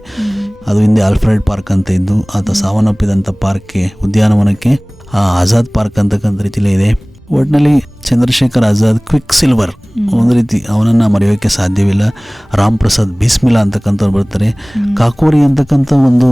ಅದು ಹಿಂದೆ ಆಲ್ಫ್ರೆಡ್ ಪಾರ್ಕ್ ಅಂತ ಇದ್ದು ಆತ ಸಾವನ್ನಪ್ಪಿದಂಥ ಪಾರ್ಕ್ಗೆ ಉದ್ಯಾನವನಕ್ಕೆ ಆ ಆಜಾದ್ ಪಾರ್ಕ್ ಅಂತಕ್ಕಂಥ ರೀತಿಲೇ ಇದೆ. ಒಟ್ಟಿನಲ್ಲಿ ಚಂದ್ರಶೇಖರ್ ಆಜಾದ್ ಕ್ವಿಕ್ ಸಿಲ್ವರ್ ಒಂದು ರೀತಿ ಅವನನ್ನು ಮರೆಯೋಕ್ಕೆ ಸಾಧ್ಯವಿಲ್ಲ. ರಾಮ್ ಪ್ರಸಾದ್ ಬಿಸ್ಮಿಲಾ ಅಂತಕ್ಕಂಥವ್ರು ಬರ್ತಾರೆ. ಕಾಕೋರಿ ಅಂತಕ್ಕಂಥ ಒಂದು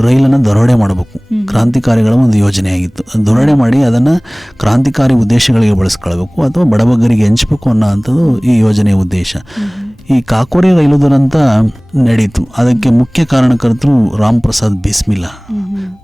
ರೈಲನ್ನು ದರೋಡೆ ಮಾಡಬೇಕು. ಕ್ರಾಂತಿಕಾರಿಗಳ ಒಂದು ಯೋಜನೆ ಆಗಿತ್ತು. ದರೋಡೆ ಮಾಡಿ ಅದನ್ನು ಕ್ರಾಂತಿಕಾರಿ ಉದ್ದೇಶಗಳಿಗೆ ಬಳಸ್ಕೊಳ್ಬೇಕು ಅಥವಾ ಬಡಬಗ್ಗರಿಗೆ ಹಂಚಬೇಕು ಅನ್ನೋ ಅಂಥದ್ದು ಈ ಯೋಜನೆಯ ಉದ್ದೇಶ. ಈ ಕಾಕೋರಿ ರೈಲು ದುರಂತ ನಡೀತು. ಅದಕ್ಕೆ ಮುಖ್ಯ ಕಾರಣಕರ್ತರು ರಾಮ್ ಪ್ರಸಾದ್ ಬಿಸ್ಮಿಲ್ಲ.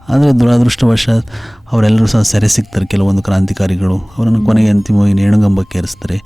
ಆದರೆ ದುರಾದೃಷ್ಟವಶಾತ್ ಅವರೆಲ್ಲರೂ ಸಹ ಸೆರೆ ಸಿಗ್ತಾರೆ ಕೆಲವೊಂದು ಕ್ರಾಂತಿಕಾರಿಗಳು. ಅವರನ್ನು ಕೊನೆಗೆ ಅಂತಿಮವಾಗಿ ನೇಣುಗಂಬಕ್ಕೆ ಏರಿಸ್ತಾರೆ.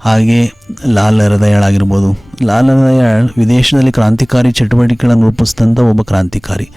ಹಾಗೆ ಲಾಲ್ ಹೃದಯಾಳ್ ಆಗಿರ್ಬೋದು. ಲಾಲ್ ಹೃದಯಾಳ್ ವಿದೇಶದಲ್ಲಿ ಕ್ರಾಂತಿಕಾರಿ ಚಟುವಟಿಕೆಗಳನ್ನು ರೂಪಿಸಿದಂಥ ಒಬ್ಬ ಕ್ರಾಂತಿಕಾರಿ.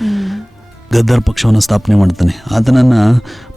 ಗದ್ದರ್ ಪಕ್ಷವನ್ನು ಸ್ಥಾಪನೆ ಮಾಡ್ತಾನೆ. ಆತನನ್ನು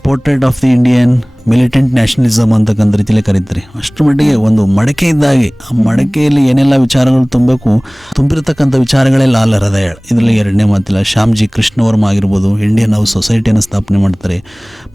portrait of the Indian militant nationalism ಅಂತಕ್ಕಂಥ ರೀತಿಯಲ್ಲಿ ಕರೀತಾರೆ. ಅಷ್ಟರ ಮಟ್ಟಿಗೆ ಒಂದು ಮಡಕೆ ಇದ್ದಾಗೆ ಆ ಮಡಕೆಯಲ್ಲಿ ಏನೆಲ್ಲ ವಿಚಾರಗಳು ತುಂಬಬೇಕು ತುಂಬಿರತಕ್ಕಂಥ ವಿಚಾರಗಳೇ ಲಾಲ್ ಹೃದಯ ಇದರಲ್ಲಿ ಎರಡನೇ ಮಾತಿಲ್ಲ ಶ್ಯಾಮ್ಜಿ ಕೃಷ್ಣವರ್ಮ ಆಗಿರ್ಬೋದು ಇಂಡಿಯನ್ ಹೌಸ್ ಸೊಸೈಟಿಯನ್ನು ಸ್ಥಾಪನೆ ಮಾಡ್ತಾರೆ.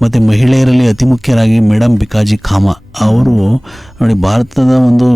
ಮತ್ತು ಮಹಿಳೆಯರಲ್ಲಿ ಅತಿ ಮುಖ್ಯರಾಗಿ ಮೇಡಮ್ ಬಿಕಾಜಿ ಖಾಮ. ಅವರು ನೋಡಿ ಭಾರತದ ಒಂದು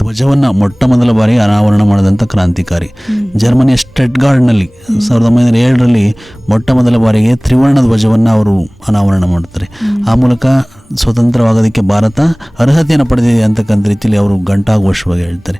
ಧ್ವಜವನ್ನು ಮೊಟ್ಟ ಮೊದಲ ಬಾರಿ ಅನಾವರಣ ಮಾಡಿದಂಥ ಕ್ರಾಂತಿಕಾರಿ. ಜರ್ಮನಿಯ ಸ್ಟೆಟ್ಗಾರ್ಡ್ನಲ್ಲಿ ಸಾವಿರದ ಒಂಬೈನೂರ ಏಳರಲ್ಲಿ ಮೊಟ್ಟ ಮೊದಲ ಬಾರಿಗೆ ತ್ರಿವರ್ಣ ಧ್ವಜವನ್ನು ಅವರು ಅನಾವರಣ ಮಾಡ್ತಾರೆ ಆ ಮೂಲಕ ಸ್ವತಂತ್ರವಾಗೋದಕ್ಕೆ ಭಾರತ ಅರ್ಹತೆಯನ್ನು ಪಡೆದಿದೆ ಅಂತಕ್ಕಂಥ ರೀತಿಯಲ್ಲಿ ಅವರು ಗಂಟಾಘೋಷವಾಗಿ ಹೇಳ್ತಾರೆ.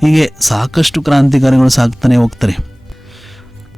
ಹೀಗೆ ಸಾಕಷ್ಟು ಕ್ರಾಂತಿಕಾರಿಗಳು ಸಾಕ್ತಾನೆ ಹೋಗ್ತಾರೆ.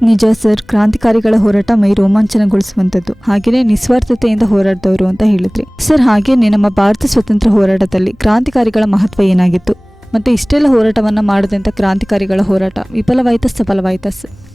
ನಿಜ ಸರ್, ಕ್ರಾಂತಿಕಾರಿಗಳ ಹೋರಾಟ ಮೈ ರೋಮಾಂಚನಗೊಳಿಸುವಂಥದ್ದು. ಹಾಗೆಯೇ ನಿಸ್ವಾರ್ಥತೆಯಿಂದ ಹೋರಾಡಿದವರು ಅಂತ ಹೇಳಿದ್ರಿ. ಸರ್, ಹಾಗೆಯೇ ನಮ್ಮ ಭಾರತ ಸ್ವತಂತ್ರ ಹೋರಾಟದಲ್ಲಿ ಕ್ರಾಂತಿಕಾರಿಗಳ ಮಹತ್ವ ಏನಾಗಿತ್ತು? ಮತ್ತು ಇಷ್ಟೆಲ್ಲ ಹೋರಾಟವನ್ನು ಮಾಡಿದಂಥ ಕ್ರಾಂತಿಕಾರಿಗಳ ಹೋರಾಟ ವಿಫಲವಾಯ್ತಾ ಸಫಲವಾಯ್ತಾ ಸರ್?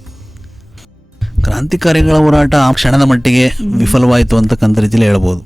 ಕ್ರಾಂತಿಕಾರಿಗಳ ಹೋರಾಟ ಆ ಕ್ಷಣದ ಮಟ್ಟಿಗೆ ವಿಫಲವಾಯಿತು ಅಂತಕ್ಕಂಥ ರೀತಿಯಲ್ಲಿ ಹೇಳ್ಬೋದು.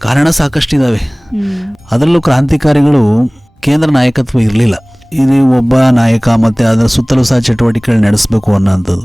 ಕಾರಣ ಸಾಕಷ್ಟಿದ್ದಾವೆ ಅದರಲ್ಲೂ ಕ್ರಾಂತಿಕಾರಿಗಳು ಕೇಂದ್ರ ನಾಯಕತ್ವ ಇರಲಿಲ್ಲ. ಇಲ್ಲಿ ಒಬ್ಬ ನಾಯಕ ಮತ್ತು ಅದರ ಸುತ್ತಲೂ ಸಹ ಚಟುವಟಿಕೆಗಳು ನಡೆಸಬೇಕು ಅನ್ನೋಂಥದ್ದು.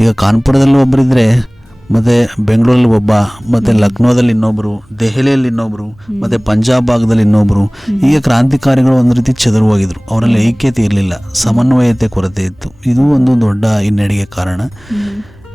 ಈಗ ಕಾನ್ಪುರದಲ್ಲಿ ಒಬ್ಬರಿದ್ದರೆ ಮತ್ತು ಬೆಂಗಳೂರಲ್ಲಿ ಒಬ್ಬ ಮತ್ತು ಲಕ್ನೋದಲ್ಲಿ ಇನ್ನೊಬ್ಬರು ದೆಹಲಿಯಲ್ಲಿ ಇನ್ನೊಬ್ಬರು ಮತ್ತು ಪಂಜಾಬ್ ಭಾಗದಲ್ಲಿ ಇನ್ನೊಬ್ಬರು ಹೀಗೆ ಕ್ರಾಂತಿಕಾರಿಗಳು ಒಂದು ರೀತಿ ಚದುರು ಹೋಗಿದ್ರು ಅವರಲ್ಲಿ ಐಕ್ಯತೆ ಇರಲಿಲ್ಲ. ಸಮನ್ವಯತೆ ಕೊರತೆ ಇತ್ತು. ಇದು ಒಂದು ದೊಡ್ಡ ಹಿನ್ನಡೆಗೆ ಕಾರಣ.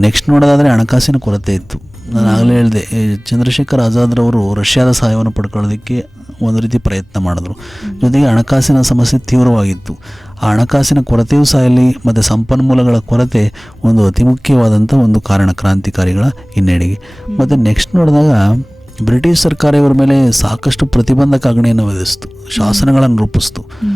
ನೆಕ್ಸ್ಟ್ ನೋಡೋದಾದರೆ ಹಣಕಾಸಿನ ಕೊರತೆ ಇತ್ತು. ನಾನು ಆಗಲೇ ಹೇಳಿದೆ ಚಂದ್ರಶೇಖರ್ ಆಜಾದ್ರವರು ರಷ್ಯಾದ ಸಹಾಯವನ್ನು ಪಡ್ಕೊಳ್ಳೋದಕ್ಕೆ ಒಂದು ರೀತಿ ಪ್ರಯತ್ನ ಮಾಡಿದ್ರು. ಜೊತೆಗೆ ಹಣಕಾಸಿನ ಸಮಸ್ಯೆ ತೀವ್ರವಾಗಿತ್ತು. ಆ ಹಣಕಾಸಿನ ಕೊರತೆಯೂ ಸಹ ಇಲ್ಲಿ ಮತ್ತು ಸಂಪನ್ಮೂಲಗಳ ಕೊರತೆ ಒಂದು ಅತಿ ಮುಖ್ಯವಾದಂಥ ಒಂದು ಕಾರಣ ಕ್ರಾಂತಿಕಾರಿಗಳ ಹಿನ್ನಡೆಗೆ. ಮತ್ತು ನೆಕ್ಸ್ಟ್ ನೋಡಿದಾಗ ಬ್ರಿಟಿಷ್ ಸರ್ಕಾರ ಇವರ ಮೇಲೆ ಸಾಕಷ್ಟು ಪ್ರತಿಬಂಧಕ ಪ್ರತಿಬಂಧಕಾಜ್ಞೆಯನ್ನು ವಿಧಿಸ್ತು. ಶಾಸನಗಳನ್ನು ರೂಪಿಸ್ತು.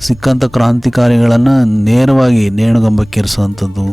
ಸಿಕ್ಕಂಥ ಕ್ರಾಂತಿಕಾರಿಗಳನ್ನು ನೇರವಾಗಿ ನೇಣುಗಂಬಕ್ಕೇರಿಸುವಂಥದ್ದು.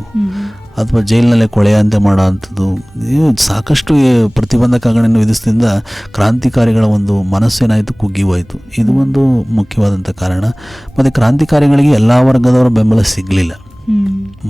ಅಥವಾ ಜೈಲಿನಲ್ಲೇ ಕೊಳೆಯಂತೆ ಮಾಡೋ ಅಂಥದ್ದು ಇವು ಸಾಕಷ್ಟು ಪ್ರತಿಬಂಧಕಗಳನ್ನು ವಿಧಿಸಿದಿಂದ ಕ್ರಾಂತಿಕಾರಿಗಳ ಒಂದು ಮನಸ್ಸೇನಾಯಿತು ಕುಗ್ಗಿ ಹೋಯಿತು ಇದು ಒಂದು ಮುಖ್ಯವಾದಂಥ ಕಾರಣ. ಮತ್ತು ಕ್ರಾಂತಿಕಾರಿಗಳಿಗೆ ಎಲ್ಲ ವರ್ಗದವರ ಬೆಂಬಲ ಸಿಗಲಿಲ್ಲ.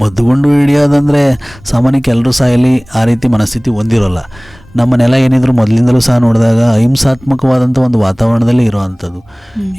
ಮದ್ದುಗುಂಡು ಹಿಡಿಯೋದಂದರೆ ಸಾಮಾನ್ಯಕ್ಕೆ ಎಲ್ಲರೂ ಸಹ ಇಲ್ಲಿ ಆ ರೀತಿ ಮನಸ್ಥಿತಿ ಹೊಂದಿರೋಲ್ಲ. ನಮ್ಮ ನೆಲ ಏನಿದ್ರು ಮೊದಲಿಂದಲೂ ಸಹ ನೋಡಿದಾಗ ಅಹಿಂಸಾತ್ಮಕವಾದಂಥ ಒಂದು ವಾತಾವರಣದಲ್ಲಿ ಇರುವಂಥದ್ದು.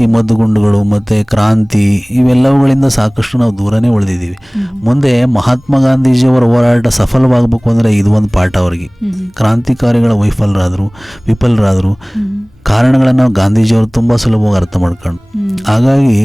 ಈ ಮದ್ದುಗುಂಡುಗಳು ಮತ್ತು ಕ್ರಾಂತಿ ಇವೆಲ್ಲವುಗಳಿಂದ ಸಾಕಷ್ಟು ನಾವು ದೂರನೇ ಉಳಿದಿದ್ದೀವಿ. ಮುಂದೆ ಮಹಾತ್ಮ ಗಾಂಧೀಜಿಯವರ ಹೋರಾಟ ಸಫಲವಾಗಬೇಕು ಅಂದರೆ ಇದು ಒಂದು ಪಾಠ ಅವರಿಗೆ. ಕ್ರಾಂತಿಕಾರಿಗಳ ವೈಫಲ್ಯರಾದರು ವಿಫಲರಾದರು ಕಾರಣಗಳನ್ನು ಗಾಂಧೀಜಿಯವರು ತುಂಬ ಸುಲಭವಾಗಿ ಅರ್ಥ ಮಾಡ್ಕೊಂಡು ಹಾಗಾಗಿ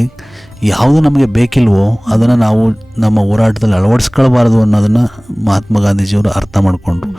ಯಾವುದು ನಮಗೆ ಬೇಕಿಲ್ವೋ ಅದನ್ನು ನಾವು ನಮ್ಮ ಹೋರಾಟದಲ್ಲಿ ಅಳವಡಿಸ್ಕೊಳ್ಬಾರ್ದು ಅನ್ನೋದನ್ನು ಮಹಾತ್ಮ ಗಾಂಧೀಜಿಯವರು ಅರ್ಥ ಮಾಡಿಕೊಂಡ್ರು.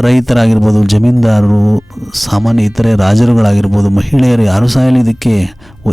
ರೈತರಾಗಿರ್ಬೋದು, ಜಮೀನ್ದಾರರು, ಸಾಮಾನ್ಯ ಇತರೆ ರಾಜರುಗಳಾಗಿರ್ಬೋದು, ಮಹಿಳೆಯರು ಯಾರು ಸಹ ಇದಕ್ಕೆ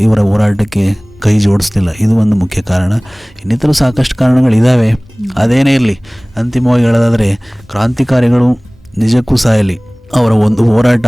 ಇವರ ಹೋರಾಟಕ್ಕೆ ಕೈ ಜೋಡಿಸ್ತಿಲ್ಲ ಇದು ಒಂದು ಮುಖ್ಯ ಕಾರಣ. ಇನ್ನಿತರ ಸಾಕಷ್ಟು ಕಾರಣಗಳಿದ್ದಾವೆ ಅದೇನೇ ಇರಲಿ, ಅಂತಿಮವಾಗಿ ಹೇಳೋದಾದರೆ ಕ್ರಾಂತಿಕಾರಿಗಳು ನಿಜಕ್ಕೂ ಸಾಯಲಿ ಅವರ ಒಂದು ಹೋರಾಟ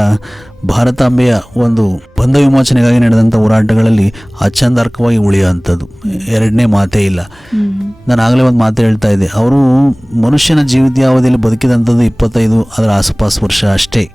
ಭಾರತಾಂಬೆಯ ಒಂದು ಬಂಧ ವಿಮೋಚನೆಗಾಗಿ ನಡೆದಂಥ ಹೋರಾಟಗಳಲ್ಲಿ ಅಚ್ಚಂದಾರ್ಕವಾಗಿ ಉಳಿಯುವಂಥದ್ದು. ಎರಡನೇ ಮಾತೇ ಇಲ್ಲ. ನಾನು ಆಗಲೇ ಒಂದು ಮಾತು ಹೇಳ್ತಾ ಇದ್ದೆ. ಅವರು ಮನುಷ್ಯನ ಜೀವಿತಾವಧಿಯಲ್ಲಿ ಬದುಕಿದಂಥದ್ದು ಇಪ್ಪತ್ತೈದು ಅದರ ಆಸುಪಾಸು ವರ್ಷ ಅಷ್ಟೇ.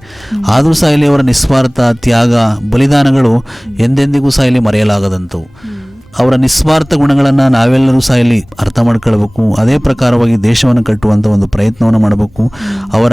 ಆದರೂ ಸಹ ಇಲ್ಲಿ ಅವರ ನಿಸ್ವಾರ್ಥ ತ್ಯಾಗ ಬಲಿದಾನಗಳು ಎಂದೆಂದಿಗೂ ಸಹ ಇಲ್ಲಿ ಮರೆಯಲಾಗದಂಥವು. ಅವರ ನಿಸ್ವಾರ್ಥ ಗುಣಗಳನ್ನು ನಾವೆಲ್ಲರೂ ಸಹ ಇಲ್ಲಿ ಅರ್ಥ ಮಾಡ್ಕೊಳ್ಬೇಕು. ಅದೇ ಪ್ರಕಾರವಾಗಿ ದೇಶವನ್ನು ಕಟ್ಟುವಂಥ ಒಂದು ಪ್ರಯತ್ನವನ್ನು ಮಾಡಬೇಕು. ಅವರ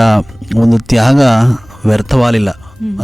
ಒಂದು ತ್ಯಾಗ ವ್ಯರ್ಥವಾಗಲಿಲ್ಲ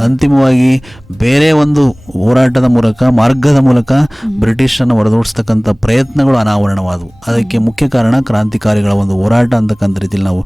ಅಂತಿಮವಾಗಿ ಬೇರೆ ಒಂದು ಹೋರಾಟದ ಮೂಲಕ, ಮಾರ್ಗದ ಮೂಲಕ ಬ್ರಿಟಿಷರನ್ನು ಹೊರದೋಡಿಸ್ತಕ್ಕಂಥ ಪ್ರಯತ್ನಗಳು ಅನಾವರಣವಾದವು. ಅದಕ್ಕೆ ಮುಖ್ಯ ಕಾರಣ ಕ್ರಾಂತಿಕಾರಿಗಳ ಒಂದು ಹೋರಾಟ ಅಂತಕ್ಕಂಥ ರೀತಿಯಲ್ಲಿ ನಾವು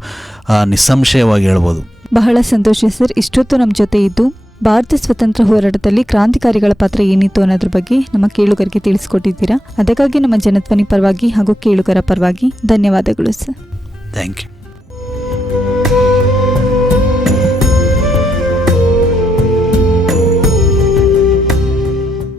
ನಿಸ್ಸಂಶಯವಾಗಿ ಹೇಳ್ಬೋದು. ಬಹಳ ಸಂತೋಷ ಸರ್. ಇಷ್ಟೊತ್ತು ನಮ್ಮ ಜೊತೆ ಇದ್ದು ಭಾರತ ಸ್ವತಂತ್ರ ಹೋರಾಟದಲ್ಲಿ ಕ್ರಾಂತಿಕಾರಿಗಳ ಪಾತ್ರ ಏನಿತ್ತು ಅನ್ನೋದ್ರ ಬಗ್ಗೆ ನಮ್ಮ ಕೇಳುಗರಿಗೆ ತಿಳಿಸಿಕೊಟ್ಟಿದ್ದೀರಾ? ಅದಕ್ಕಾಗಿ ನಮ್ಮ ಜನಧ್ವನಿ ಪರವಾಗಿ ಹಾಗೂ ಕೇಳುಗರ ಪರವಾಗಿ ಧನ್ಯವಾದಗಳು ಸರ್. ಥ್ಯಾಂಕ್ ಯು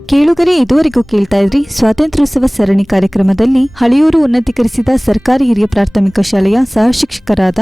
ಕೇಳುಗರೆ ಇದುವರೆಗೂ ಕೇಳ್ತಾ ಇದ್ರಿ ಸ್ವಾತಂತ್ರ್ಯೋತ್ಸವ ಸರಣಿ ಕಾರ್ಯಕ್ರಮದಲ್ಲಿ ಹಳಿಯೂರು ಉನ್ನತೀಕರಿಸಿದ ಸರ್ಕಾರಿ ಹಿರಿಯ ಪ್ರಾಥಮಿಕ ಶಾಲೆಯ ಸಹ ಶಿಕ್ಷಕರಾದ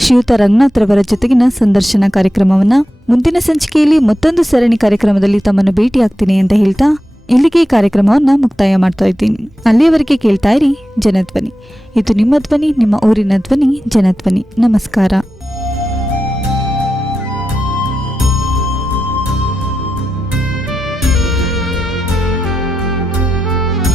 ಶ್ರೀಯುತ ರಂಗನಾಥ್ ರವರ ಜೊತೆಗಿನ ಸಂದರ್ಶನ ಕಾರ್ಯಕ್ರಮವನ್ನ ಮುಂದಿನ ಸಂಚಿಕೆಯಲ್ಲಿ ಮತ್ತೊಂದು ಸರಣಿ ಕಾರ್ಯಕ್ರಮದಲ್ಲಿ ತಮ್ಮನ್ನು ಭೇಟಿಯಾಗ್ತೀನಿ ಅಂತ ಹೇಳ್ತಾ ಇಲ್ಲಿಗೆ ಕಾರ್ಯಕ್ರಮವನ್ನ ಮುಕ್ತಾಯ ಮಾಡ್ತಾ ಇದ್ದೀನಿ. ಅಲ್ಲಿಯವರೆಗೆ ಕೇಳ್ತಾ ಇರಿ, ಜನಧ್ವನಿ. ಇದು ನಿಮ್ಮ ಧ್ವನಿ, ನಿಮ್ಮ ಊರಿನ ಧ್ವನಿ, ಜನಧ್ವನಿ. ನಮಸ್ಕಾರ.